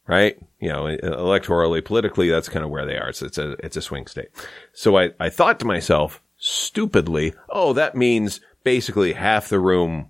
right? You know, electorally, politically, that's kind of where they are. So it's a it's a swing state. So I I thought to myself, stupidly, oh, that means basically half the room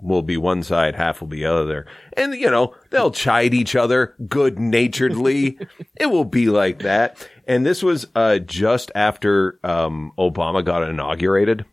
will be one side, half will be other. And, you know, they'll chide each other good naturedly. it will be like that. And this was, uh, just after, um, Obama got inaugurated.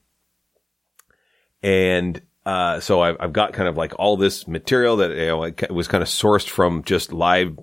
And, uh, so I've, I've got kind of like all this material that, you know, it was kind of sourced from just live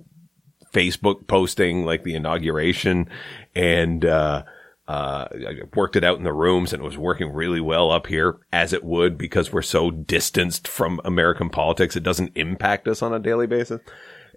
Facebook posting, like the inauguration. And, uh, uh, I worked it out in the rooms and it was working really well up here as it would because we're so distanced from American politics. It doesn't impact us on a daily basis.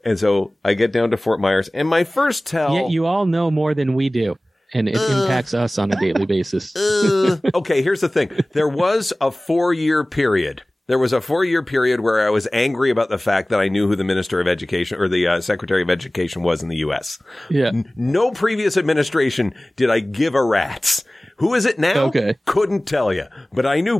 And so I get down to Fort Myers and my first tell. Yet you all know more than we do, and it impacts us on a daily basis. Uh, okay, here's the thing. There was a four year period. There was a four year period where I was angry about the fact that I knew who the Minister of Education or the uh, Secretary of Education was in the U.S. Yeah. No previous administration did I give a rat's. Who is it now? Okay. Couldn't tell you. But I knew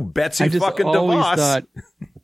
Betsy I just fucking always DeVos. thought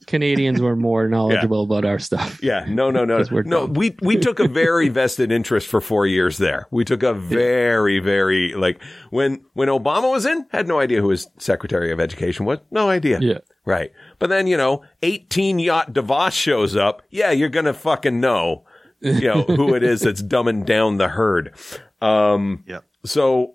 Canadians were more knowledgeable about our stuff. Yeah, no, no, no, no. We we took a very vested interest for four years there. We took a very, very like when when Obama was in, had no idea who his Secretary of Education was. No idea. Yeah. Right. But then you know, eighteen yacht DeVos shows up. Yeah, you're gonna fucking know, you know, who it is that's dumbing down the herd. Um, Yep. so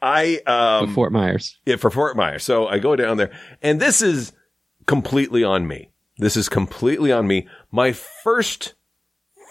I um Fort Myers. yeah, for Fort Myers. So I go down there and this is completely on me. This is completely on me. My first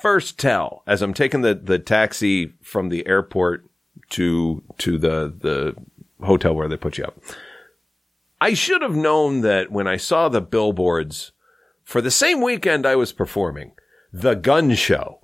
first tell as I'm taking the the taxi from the airport to to the the hotel where they put you up. I should have known that when I saw the billboards for the same weekend I was performing, the gun show.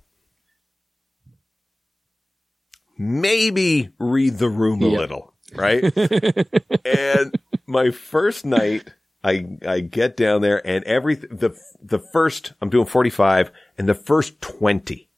Maybe read the room a little, right? and my first night, I I get down there and every the the first I'm doing 45 and the first 20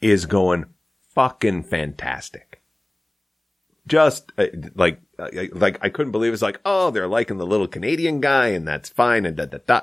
is going fucking fantastic. Just uh, like uh, like I couldn't believe it's like oh they're liking the little Canadian guy and that's fine and da da da.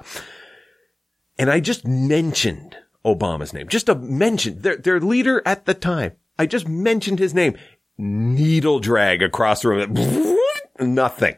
And I just mentioned Obama's name, just a mention their their leader at the time. I just mentioned his name. Needle drag across the room. Nothing.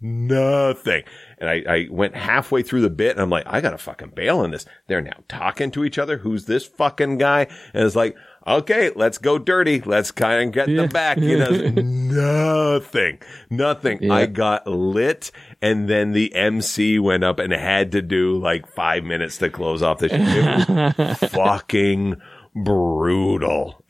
Nothing. And I, I went halfway through the bit and I'm like, I gotta fucking bail on this. They're now talking to each other. Who's this fucking guy? And it's like, okay, let's go dirty. Let's kind of get Yeah. the back. You know, nothing, nothing. Yeah. I got lit and then the MC went up and had to do like five minutes to close off the show. It was fucking brutal.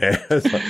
It's like,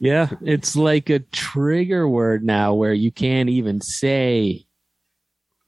Yeah, it's like a trigger word now where you can't even say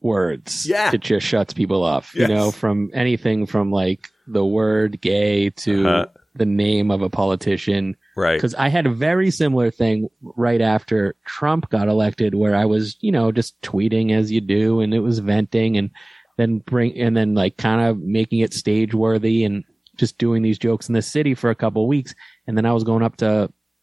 words. Yeah. It just shuts people off, Yes. you know, from anything from like the word gay to Uh-huh. The name of a politician. right. Because I had a very similar thing right after Trump got elected where I was, you know, just tweeting as you do and it was venting and then bring, and then like kind of making it stage worthy and just doing these jokes in the city for a couple of weeks. And then I was going up to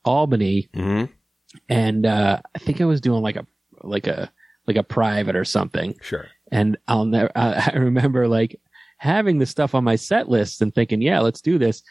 Albany hmm and uh, I think I was doing like a like a like a private or something. Sure. And I'll never. I I remember like having the stuff on my set list and thinking, yeah, let's do this.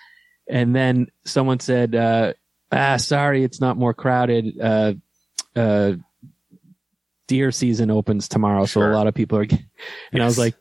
And then someone said, uh, ah, sorry, it's not more crowded. Uh, uh, deer season opens tomorrow, so a lot of people are. And I was like,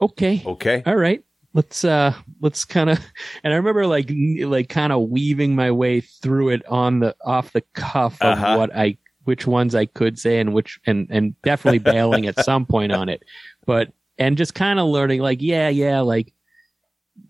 okay, Okay. all right let's uh let's kind of and i remember like like kind of weaving my way through it on the off the cuff of Uh-huh. what i which ones i could say and which and and definitely bailing at some point on it but and just kind of learning like yeah yeah like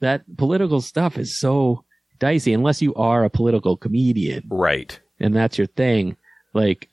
that political stuff is so dicey unless you are a political comedian Right. and that's your thing like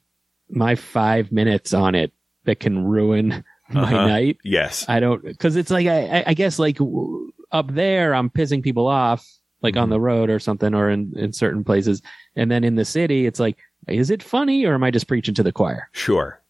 my five minutes on it that can ruin my Uh-huh. night Yes. I don't because it's like I, I- guess like up there I'm pissing people off like on Mhm. the road or something or in, in certain places, and then in the city it's like is it funny or am I just preaching to the choir? Sure.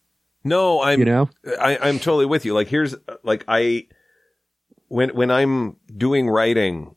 No, I'm You know? I, I'm totally with you. Like here's like I when when I'm doing writing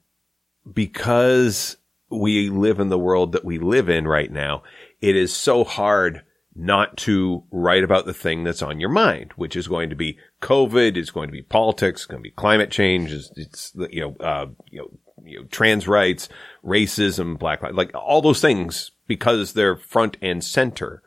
because we live in the world that we live in right now, it is so hard not to write about the thing that's on your mind, which is going to be COVID, it's going to be politics, it's going to be climate change, it's, it's you know, uh, you know, you know, trans rights, racism, black lives, like all those things because they're front and center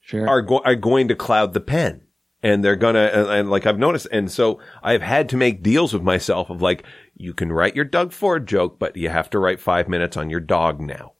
Sure. are go- are going to cloud the pen. And they're gonna, and, and like I've noticed, and so I've had to make deals with myself of like, you can write your Doug Ford joke, but you have to write five minutes on your dog now.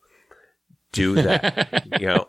Do that, you know,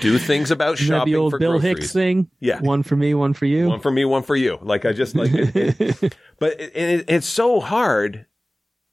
do things about shopping the old for Bill groceries. Hicks thing? Yeah. One for me, one for you. One for me, one for you. Like I just like, it, it- but it, it, it's so hard.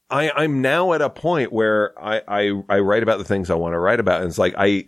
I I'm now at a point where I I I write about the things I want to write about, and it's like I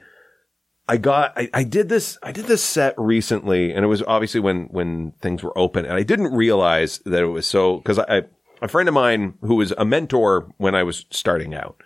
I got I, I did this I did this set recently, and it was obviously when when things were open, and I didn't realize that it was so because I, I a friend of mine who was a mentor when I was starting out.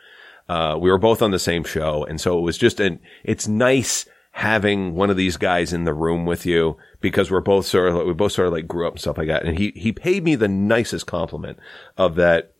Uh, we were both on the same show, and so it was just an. It's nice having one of these guys in the room with you because we're both sort of we both sort of like grew up and stuff like that. And he he paid me the nicest compliment of that.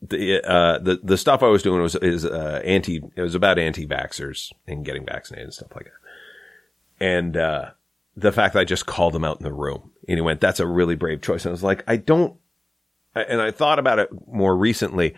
The uh the the stuff I was doing was is uh anti it was about anti vaxxers and getting vaccinated and stuff like that. And uh the fact that I just called him out in the room and he went, "That's a really brave choice." And I was like, "I don't." And I thought about it more recently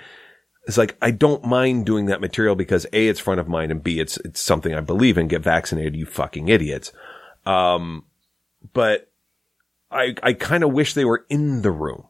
it's like I don't mind doing that material because a it's front of mind and b it's it's something I believe in. Get vaccinated, you fucking idiots. Um, but I I kind of wish they were in the room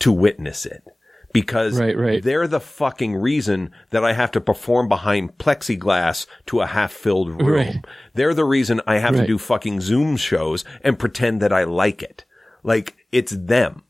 to witness it because Right, right. they're the fucking reason that I have to perform behind plexiglass to a half filled room. Right. They're the reason I have to do fucking Zoom shows and pretend that I like it. Like it's them.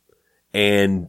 And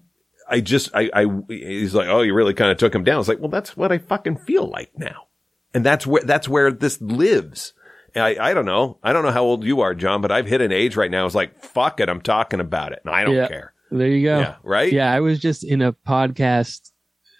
I just, I, I, he's like, oh, you really kind of took him down. It's like, well, that's what I fucking feel like now. And that's where, that's where this lives. I, I don't know. I don't know how old you are, Jon, but I've hit an age right now. It's like, fuck it. I'm talking about it and I don't Yeah. care. There you go. Yeah. Right. Yeah, I was just in a podcast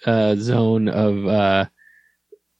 uh, zone of uh,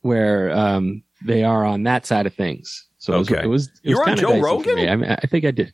where um, they are on that side of things. So it was, it was, it You was on Joe Rogan? I, mean, I think I did.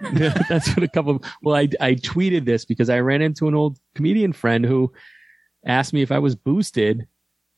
That's what a couple. Of, well, I I tweeted this because I ran into an old comedian friend who asked me if I was boosted,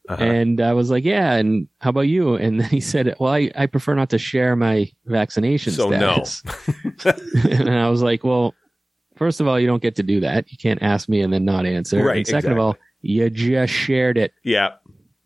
Uh-huh. and I was like, "Yeah." And how about you? And then he said, "Well, I, I prefer not to share my vaccination So no. and I was like, "Well, first of all, you don't get to do that. You can't ask me and then not answer. Right, And second of all, you just shared it. Yeah.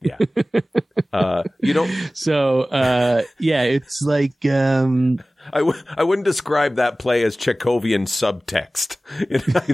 Yeah. uh, you don't, So, uh, yeah, it's like, um, I w- I wouldn't describe that play as Chekhovian subtext.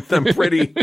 I'm pretty,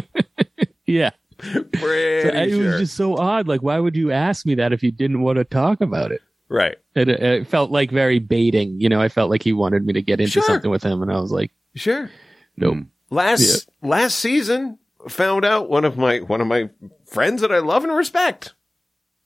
yeah, pretty it sure. was just so odd. Like, why would you ask me that if you didn't want to talk about it? right. It, it felt like very baiting. You know, I felt like he wanted me to get into Sure. something with him, and I was like, Sure. nope. Last last season, found out one of my one of my friends that I love and respect.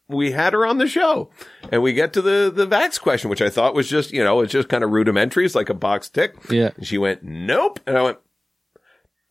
We had her on the show, and we get to the the vax question, which I thought was just you know it's just kind of rudimentary, it's like a box tick. Yeah. And she went nope, and I went.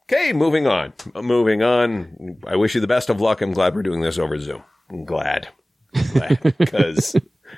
Okay, moving on. Moving on. I wish you the best of luck. I'm glad we're doing this over Zoom. I'm glad. Glad. Because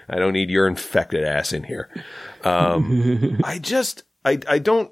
I don't need your infected ass in here. Um, I just, I, I don't,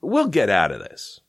we'll get out of this.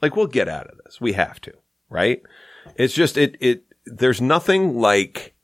Like, we'll get out of this. We have to, right? It's just, it, it, there's nothing like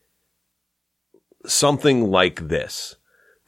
something like this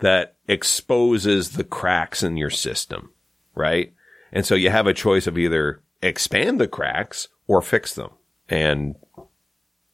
that exposes the cracks in your system, right? And so you have a choice of either expand the cracks or fix them. And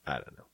I don't know.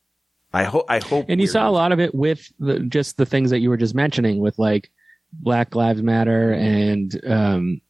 I hope, I hope. And you saw a lot of it with the, just the things that you were just mentioning with like Black Lives Matter and, um,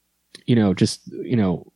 you know, just, you know,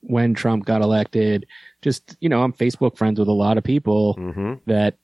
when Trump got elected, just, you know, I'm Facebook friends with a lot of people Mhm. that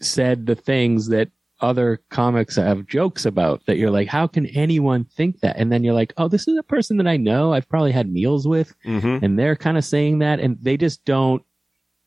said the things that other comics have jokes about that you're like, how can anyone think that? And then you're like, oh, this is a person that I know. I've probably had meals with Mhm. and they're kind of saying that and they just don't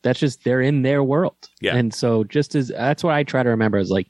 that's just they're in their world Yeah. and so just as that's what i try to remember is like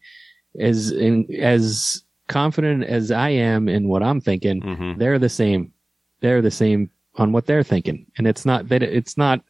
as in as confident as i am in what i'm thinking Mhm. they're the same they're the same on what they're thinking and it's not that it's not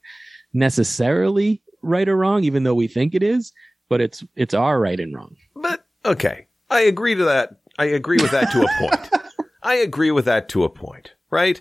necessarily right or wrong even though we think it is but it's it's our right and wrong But okay, I agree to that. I agree with that to a point. I agree with that to a point, right?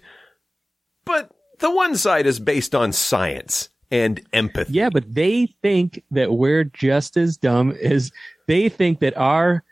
But the one side is based on science and empathy. Yeah, but they think that we're just as dumb as they think that our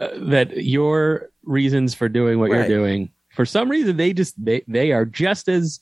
uh, that your reasons for doing what Right. you're doing for some reason they just they they are just as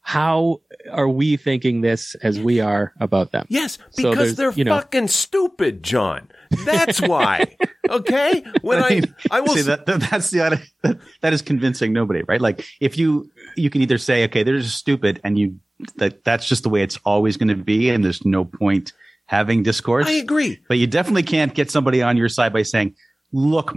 how are we thinking this as we are about them? Yes, because there's, they're you know- fucking stupid, Jon. That's why. okay? When I I will See that, that that's the that, that is convincing nobody, right? Like if you you can either say, okay, they're just stupid, and you that that's just the way it's always going to be, and there's no point having discourse. I agree. but you definitely can't get somebody on your side by saying, "Look,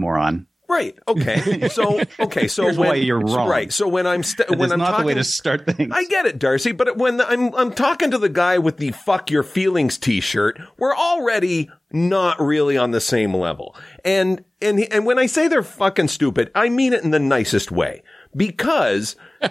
moron." Right. Okay. So okay. So Here's when, why you're wrong. Right. So when I'm st- when I'm not talking, the way to start things. I get it, Darcy, but when I'm I'm talking to the guy with the "fuck your feelings" T-shirt, we're already not really on the same level. And and and when I say they're fucking stupid, I mean it in the nicest way because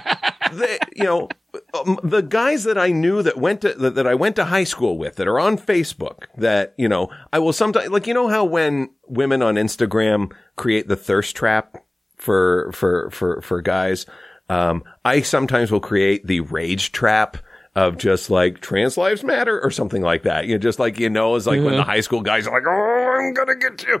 they, you know um, the guys that I knew that went to that, that I went to high school with that are on Facebook that you know I will sometimes like you know how when women on Instagram create the thirst trap for for for for guys? Um I sometimes will create the rage trap of just like trans lives matter or something like that. You know just like you know it's like when the high school guys are like oh I'm gonna get you.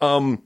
Um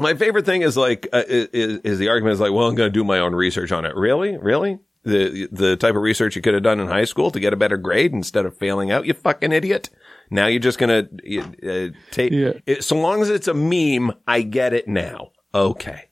my favorite thing is like uh, is, is the argument is like, well, I'm going to do my own research on it. Really, really, the the type of research you could have done in high school to get a better grade instead of failing out. You fucking idiot. Now you're just going to uh, take Yeah. it, so long as it's a meme. I get it now. Okay,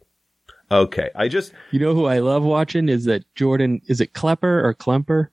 okay. I just You know who I love watching is that Jordan is it Klepper or Klemper?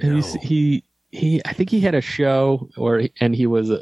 No. se- he he I think he had a show or and he was a,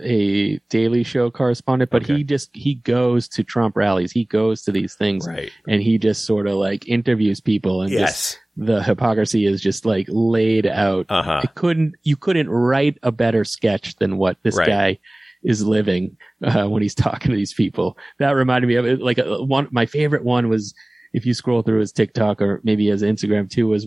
a Daily Show correspondent, but Okay. he just he goes to Trump rallies. He goes to these things Right. and he just sort of like interviews people and just Yes. the hypocrisy is just like laid out. Uh huh. It couldn't you couldn't write a better sketch than what this Right. guy is living uh, when he's talking to these people. That reminded me of it. Like uh, one, my favorite one was if you scroll through his TikTok or maybe his Instagram too, was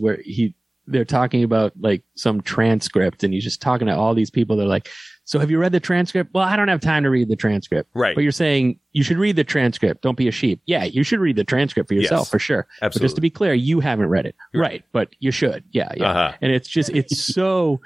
where he they're talking about like some transcript and he's just talking to all these people. They're like, "So have you read the transcript?" Well, I don't have time to read the transcript. Right. But you're saying you should read the transcript. Don't be a sheep. Yeah, you should read the transcript for yourself Yes. for sure. But Absolutely. just to be clear, you haven't read it. Right. Right. But you should. Yeah. Yeah Uh huh. and it's just it's so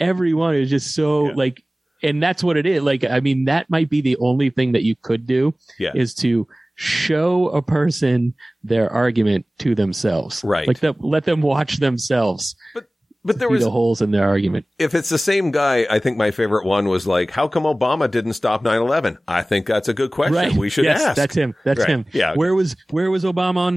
everyone is just so Yeah. like and that's what it is like i mean that might be the only thing that you could do Yeah. is to show a person their argument to themselves Right. like the, let them watch themselves But there was the holes in their argument if it's the same guy, I think my favorite one was like, how come Obama didn't stop 9-11? I think that's a good question. right We should yes, ask. that's him that's Right. him Yeah. where was where was obama on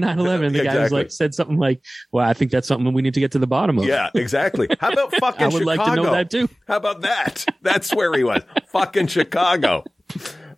9-11 the guy was like said something like well i think that's something we need to get to the bottom of Yeah, exactly. How about fucking Chicago? i would Chicago? like to know that too How about that? That's where he was. fucking Chicago.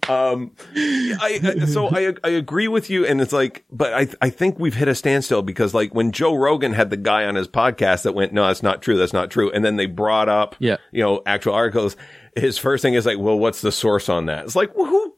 Um, I, I so I I agree with you, and it's like, but I I think we've hit a standstill because like when Joe Rogan had the guy on his podcast that went, no, that's not true, that's not true, and then they brought up, Yeah. you know, actual articles. His first thing is like, well, what's the source on that? It's like, well, who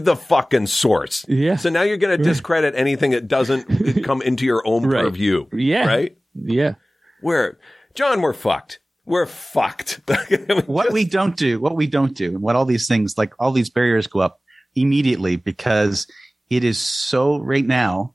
the fucking source? Yeah. So now you're going to discredit anything that doesn't come into your own Right. purview. Yeah. Right. yeah We're Jon. We're fucked. We're fucked. what we don't do, what we don't do, and what all these things like all these barriers go up immediately because it is so right now.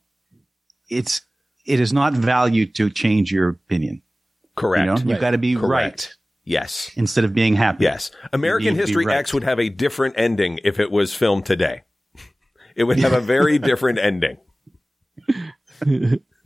It's it is not valued to change your opinion. Correct. You know, you've Right. got to be Correct. right Yes. instead of being happy. Yes. American need to be History right. X would have a different ending if it was filmed today. It would have a very different ending.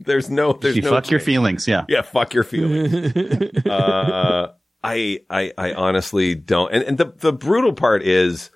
There's no. There's you no. fuck your feelings. Yeah. Yeah. Fuck your feelings. uh, I, I, I honestly don't. And, and the, the brutal part is,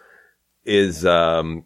is, um,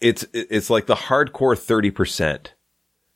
it's, it's like the hardcore 30%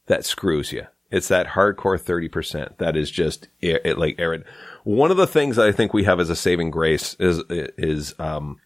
that screws you. It's that hardcore 30% that is just it, it like Aaron. One of the things that I think we have as a saving grace is, is, um,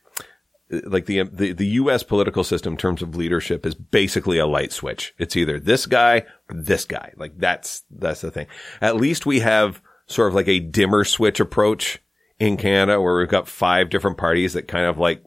like the, the the U.S. political system in terms of leadership is basically a light switch. It's either this guy or this guy. Like that's that's the thing. At least we have sort of like a dimmer switch approach in Canada, where we've got five different parties that kind of like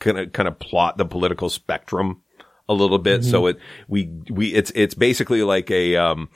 kind of kind of plot the political spectrum a little bit. So it we we it's it's basically like a um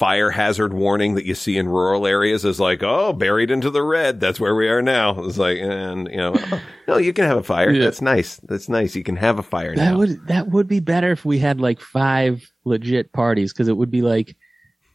fire hazard warning that you see in rural areas is like, oh, buried into the red. That's where we are now. It's like, and you know, oh, no, you can have a fire. Yeah. That's nice. That's nice. You can have a fire That now. would that would be better if we had like five legit parties because it would be like,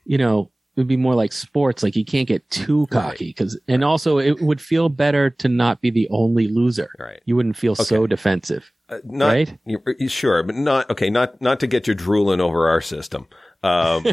you know, it would be more like sports. Like you can't get too cocky because, and also it would feel better to not be the only loser. Right. You wouldn't feel so defensive. Uh, not, right? you- you- sure, but not okay. Not not to get you drooling over our system. Um,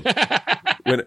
when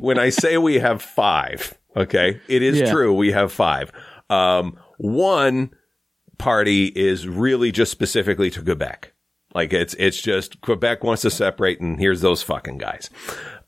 when I say we have five, okay, it is Yeah. true. We have five. Um, one party is really just specifically to Quebec. Like it's it's just Quebec wants to separate, and here's those fucking guys.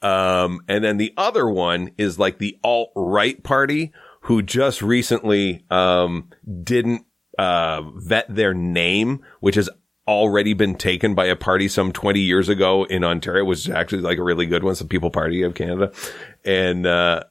Um, and then the other one is like the alt right party who just recently um, didn't uh, vet their name, which has already been taken by a party some 20 years ago in Ontario, which is actually like a really good one. It's the People Party of Canada. And, uh,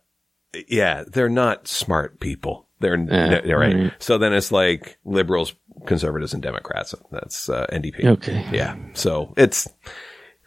yeah, they're not smart people. They're, they're right. right. So then it's like liberals, conservatives, and Democrats. That's, uh, NDP. Okay. Yeah. So it's,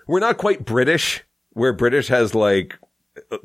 we're not quite British, where British has like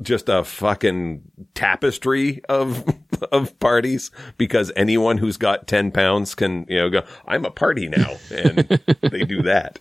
just a fucking tapestry of of parties because anyone who's got 10 pounds can, you know, go, I'm a party now. And they do that.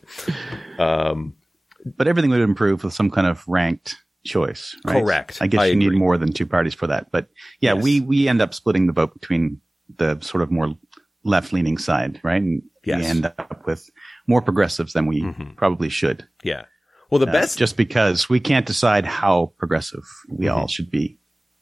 Um, But everything would improve with some kind of ranked choice. Right? Correct. I guess I you need more than two parties for that. But yeah, Yes. we we end up splitting the vote between the sort of more left leaning side, right? And Yes. we end up with more progressives than we Mhm. probably should. yeah. Well, the Uh, best, just because we can't decide how progressive we all should be.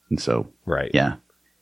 And so, right. yeah,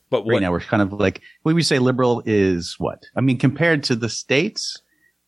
But right now we're kind of like, when we say liberal is what? I mean, compared to the states,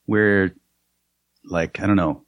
we're like, I don't know,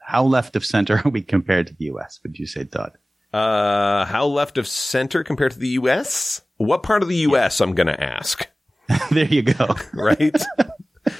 how left of center are we compared to the US? Would you say, Todd? Uh, how left of center compared to the U.S.? What part of the U.S. I'm going to ask, there you go. right?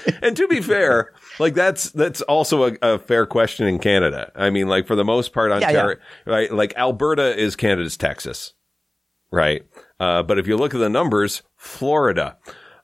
and to be fair, like that's that's also a, a fair question in Canada. I mean, like for the most part, yeah. Ontario, right? Like Alberta is Canada's Texas, right? Uh, but if you look at the numbers, Florida,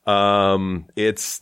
um, it's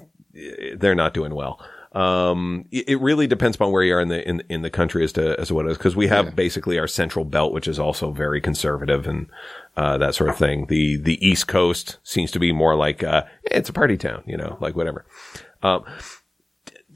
they're not doing well. Um, it, really depends upon where you are in the in in the country as to as to what it is because we have basically our central belt, which is also very conservative and uh, that sort of thing. The the East Coast seems to be more like uh, it's a party town, you know, like whatever. Um,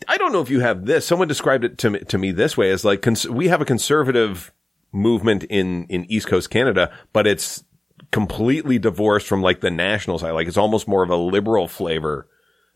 I don't know if you have this. Someone described it to me, to me this way as like cons- we have a conservative movement in in East Coast Canada, but it's completely divorced from like the national side. Like it's almost more of a liberal flavor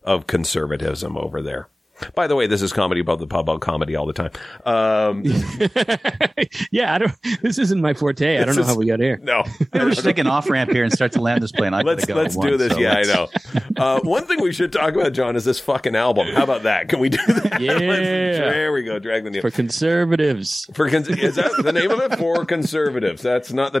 of conservatism over there. By the way, this is comedy about the pub about comedy all the time. Um, yeah, I don't. This isn't my forte. I don't know is- how we got here. no, Maybe we should take an off ramp here and start to land this plane. I let's gotta go let's do once, this. so yeah, let's- I know. Uh, one thing we should talk about, Jon, is this fucking album. How about that? Can we do that? Yeah. There we go. Drag the needle. For conservatives, For cons- is that the name of it? For conservatives. That's not the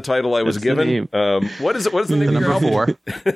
title I was That's given. Um, what is it? What is the name The of your number album? four.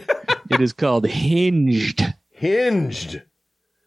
it is called Hinged. Hinged.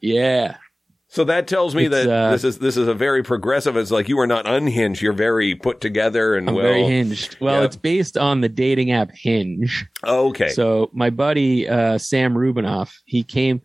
Yeah, So that tells me It's, that uh, this is this is a very progressive. It's like you are not unhinged. You're very put together and I'm well. very hinged. Well, yeah. it's based on the dating app Hinge. okay. So my buddy uh, Sam Rubinoff, he came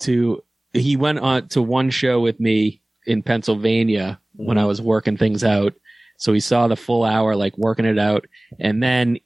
to he went on to one show with me in Pennsylvania when I was working things out. So he saw the full hour, like working it out, and then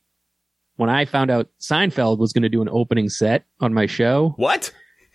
when I found out Seinfeld was going to do an opening set on my show, what?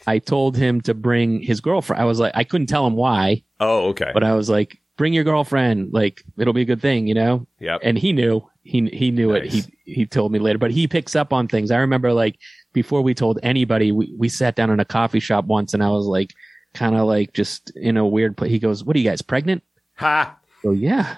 I told him to bring his girlfriend. I was like, I couldn't tell him why, Oh, okay. but I was like, bring your girlfriend. Like it'll be a good thing, you know Yep. and he knew he he knew it he he told me later but he picks up on things i remember like before we told anybody we, we sat down in a coffee shop once and i was like kind of like just in a weird place he goes what are you guys pregnant Ha. oh yeah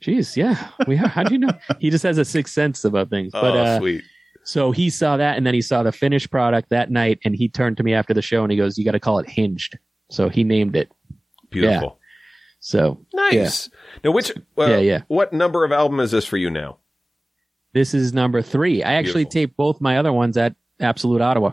jeez yeah we are how'd you know he just has a sixth sense about things Oh, uh sweet. So he saw that and then he saw the finished product that night and he turned to me after the show and he goes you got to call it hinged so he named it Beautiful. so Nice. Now, which? Well, Yeah, yeah. What number of album is this for you now? this is number three i actually Beautiful. taped both my other ones at absolute ottawa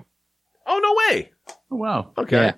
Oh no way. Oh, wow. Okay.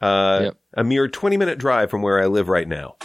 Uh, Yep. A mere twenty minute drive from where I live right now.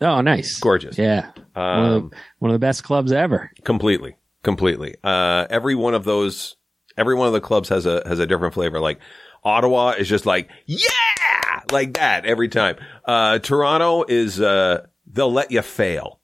oh nice Gorgeous. yeah one, of Um, the, one of the best clubs ever. completely, completely. Uh, every one of those, every one of the clubs has a has a different flavor. Like Ottawa is just like yeah, like that every time. Uh, Toronto is uh, they'll let you fail.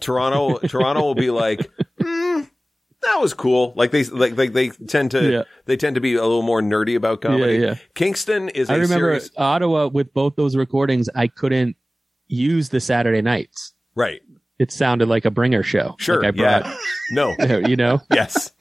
Toronto, Toronto will be like, "Hmm, that was cool. Like they like they, they tend to Yeah. they tend to be a little more nerdy about comedy. Yeah, yeah. Kingston is I remember serious Ottawa with both those recordings. I couldn't use the Saturday nights. right. It sounded like a bringer show. Sure. like I brought, yeah. No. you know. Yes.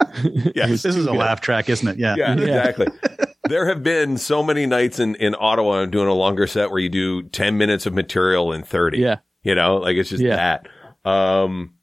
Yes. This is a laugh track, isn't it? Yeah. Yeah, Yeah. exactly. there have been so many nights in, in Ottawa doing a longer set where you do 10 minutes of material in 30. Yeah, You know, like it's just Yeah. that. Um,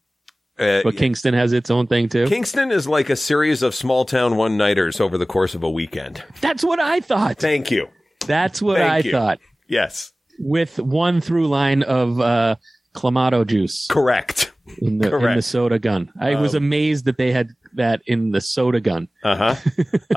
uh, but Kingston has its own thing too. Kingston is like a series of small town one nighters over the course of a weekend. That's what I thought. Thank you. That's what Thank I you. thought. Yes. With one through line of uh, clamato juice Correct. in the in the soda gun. I was Um, amazed that they had that in the soda gun. Uh huh.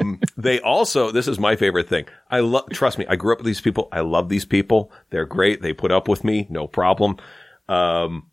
um, they also, this is my favorite thing. I love, trust me, I grew up with these people. I love these people. They're great. They put up with me. No problem. Um,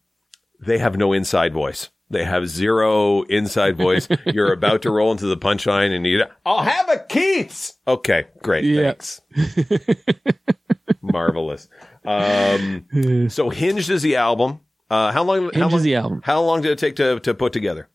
they have no inside voice. They have zero inside voice. You're about to roll into the punchline and you, I'll have a Keith's. Okay, great. Yeah. Thanks. Marvelous. Um, so Hinged is the album. Uh, how long, how long, is the album. how long did it take to, to put together?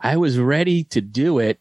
I was ready to do it.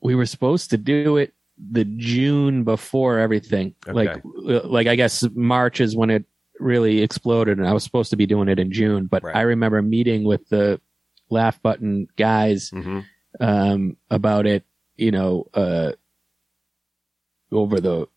We were supposed to do it the June before everything. Okay. Like, like I guess March is when it really exploded, and I was supposed to be doing it in June. But Right. I remember meeting with the Laugh Button guys Mm-hmm. um, about it. You know, uh, over the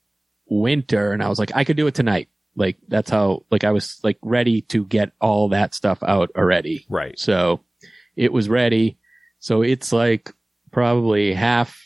winter, and I was like, I could do it tonight. Like that's how. Like I was like ready to get all that stuff out already. Right. So it was ready. So it's like probably half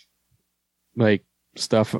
like stuff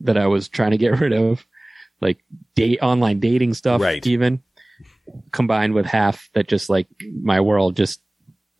that I was trying to get rid of, like date online dating stuff, Right. even. combined with half that just like my world just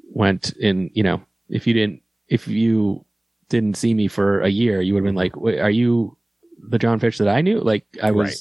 went in. You know, if you didn't, if you didn't see me for a year, you would have been like, Wait, "Are you the Jon Fisch that I knew?" Like I was. Right.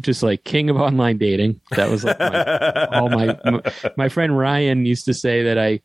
Just like king of online dating. That was like my, all my, my my friend Ryan used to say that I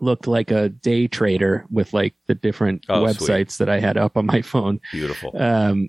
looked like a day trader with like the different Oh, websites that I had up on my phone. Beautiful. Um,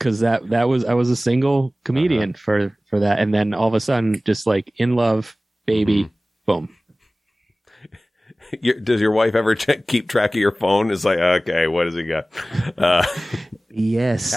cause that, that was, I was a single comedian Uh-huh. for, for that. And then all of a sudden, just like in love, baby, Mm-hmm. boom. Your, does your wife ever check, keep track of your phone? It's like, okay, what has he got? Uh, Yes.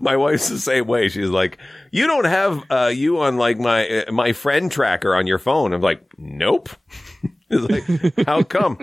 my wife's the same way. She's like, "You don't have uh, you on like my uh, my friend tracker on your phone." I'm like, "Nope." it's like, "How come?"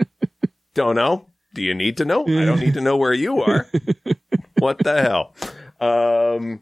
don't know. Do you need to know? I don't need to know where you are. what the hell? Um,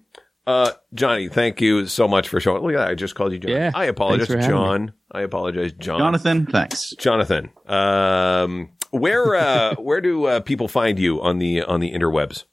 uh, Johnny, thank you so much for showing. Look at that. I just called you Jon. Yeah. I apologize, Thanks for having Jon. I apologize, Jon. Jonathan, thanks. Jonathan, um, where uh, where do uh, people find you on the on the interwebs?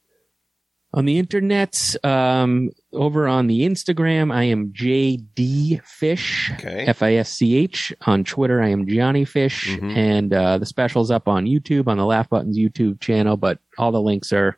On the internet, um, over on the Instagram, I am JD Fisch, Okay. F I S C H. On Twitter, I am Johnny Fisch, Mhm. and uh, the special's up on YouTube on the Laugh Buttons YouTube channel. But all the links are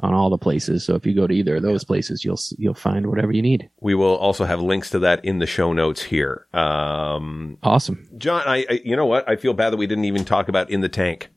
on all the places. So if you go to either of those places, you'll you'll find whatever you need. We will also have links to that in the show notes here. Um, Awesome. Jon, I, I you know what? I feel bad that we didn't even talk about in the tank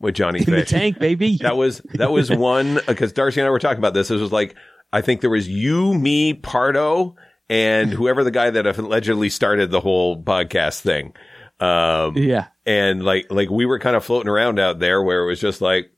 with Johnny In the tank, baby. That was that was one because Darcy and I were talking about this. This was like I think there was you, me, Pardo, and whoever the guy that allegedly started the whole podcast thing. Um, yeah. and like like we were kind of floating around out there where it was just like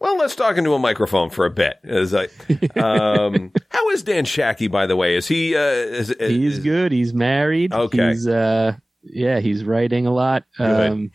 well let's talk into a microphone for a bit it was like um how is dan shacky by the way is he uh is, is, He's good. He's married. Okay. He's uh yeah, he's writing a lot. Um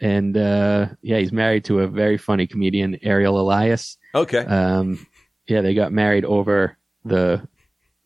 and uh yeah, he's married to a very funny comedian, Ariel Elias. okay Um yeah, they got married over the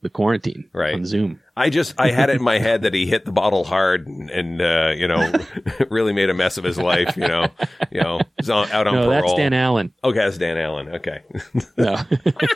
the quarantine Right. on Zoom. I just i had it in my head that he hit the bottle hard and, and uh you know really made a mess of his life you know you know he's on, out on no, parole that's Dan Allen. okay that's dan allen okay No.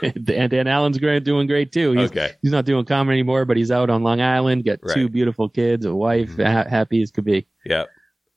and Dan Allen's great doing great too. He's okay he's not doing comedy anymore, but he's out on Long Island, got two Right. Mm-hmm. beautiful kids, a wife, ha- happy as could be. yeah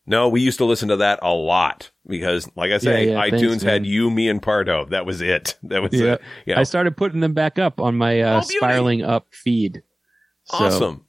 no, we used to listen to that a lot because, like I say, Yeah, yeah, iTunes thanks, had you, me, and Pardo. That was it. That was Yeah. it. Yeah, I started putting them back up on my uh, Oh, spiraling up feed. So, awesome.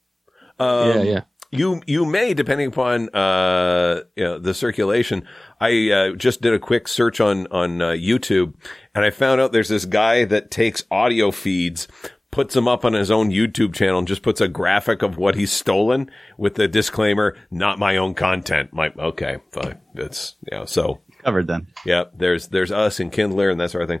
Um, yeah, yeah. You you may, depending upon uh, you know, the circulation. I uh, just did a quick search on on uh, YouTube, and I found out there's this guy that takes audio feeds, puts them up on his own YouTube channel, and just puts a graphic of what he's stolen with the disclaimer: "Not my own content." My okay, fine. That's you know so. Covered then. Yeah, there's there's us and Kindler and that sort of thing.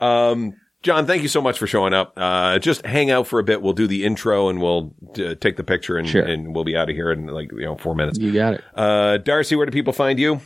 Um, Jon, thank you so much for showing up. Uh, just hang out for a bit. We'll do the intro and we'll uh, take the picture and, Sure. and we'll be out of here in like you know four minutes. You got it. Uh, Darcy, where do people find you?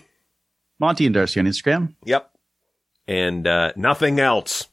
Monty and Darcy on Instagram. Yep, and uh, nothing else.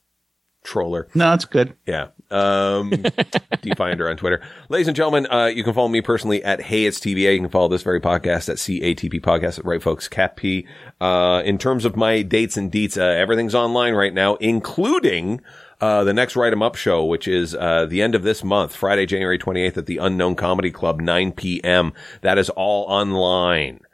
Troller. No, it's good. Yeah. Um, Definder on Twitter. Ladies and gentlemen, uh, you can follow me personally at Hey It's TVA. You can follow this very podcast at CATP Podcast at Right Folks Cat P. Uh, in terms of my dates and deets, uh, everything's online right now, including, uh, the next Write 'em Up show, which is, uh, the end of this month, Friday, January 28th at the Unknown Comedy Club, 9 p.m. That is all online.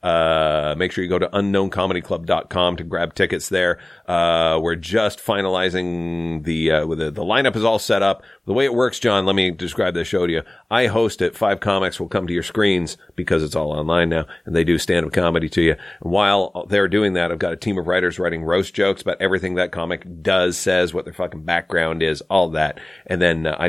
Uh, make sure you go to unknowncomedyclub.com to grab tickets there. Uh, we're just finalizing the, uh, the, the lineup is all set up. The way it works, Jon, let me describe the show to you. I host it. Five comics will come to your screens because it's all online now and they do stand up comedy to you. And while they're doing that, I've got a team of writers writing roast jokes about everything that comic does, says, what their fucking background is, all that. And then uh, I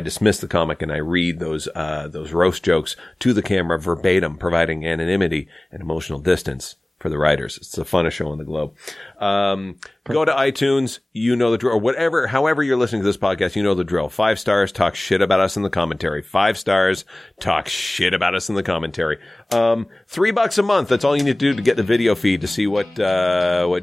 dismiss the comic and I read those, uh, those roast jokes to the camera verbatim, providing anonymity and emotional distance for the writers. It's the funnest show on the globe. Um, go to iTunes. You know the drill. Or whatever, however you're listening to this podcast, you know the drill. Five stars, talk shit about us in the commentary. Five stars, talk shit about us in the commentary. Um, three bucks a month. That's all you need to do to get the video feed to see what, uh, what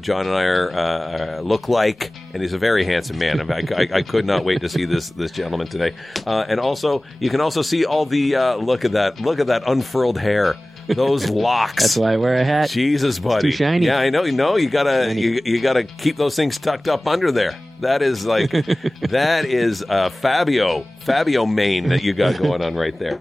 Jon and I are, uh, uh, look like. And he's a very handsome man. I, I, I could not wait to see this, this gentleman today. Uh, and also, you can also see all the, uh, look at that, look at that unfurled hair. Those locks. That's why I wear a hat. Jesus, buddy. too shiny. Yeah, I know. You know, you gotta you, you gotta keep those things tucked up under there. That is like that is uh, Fabio Fabio Mane that you got going on right there.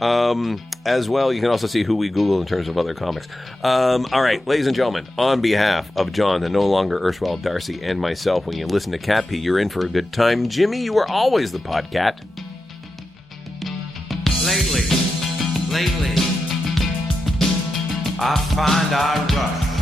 Um, as well, you can also see who we Google in terms of other comics. Um, all right, ladies and gentlemen, on behalf of Jon, the no longer erstwhile Darcy, and myself, when you listen to Cat P, you're in for a good time. Jimmy, you are always the podcat. Lately, lately, I find I rush.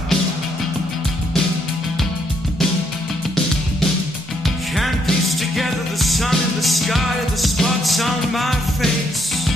Can't piece together the sun the sky or the spots on my face.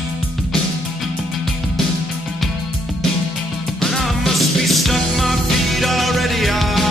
And I must be stuck, my feet already are.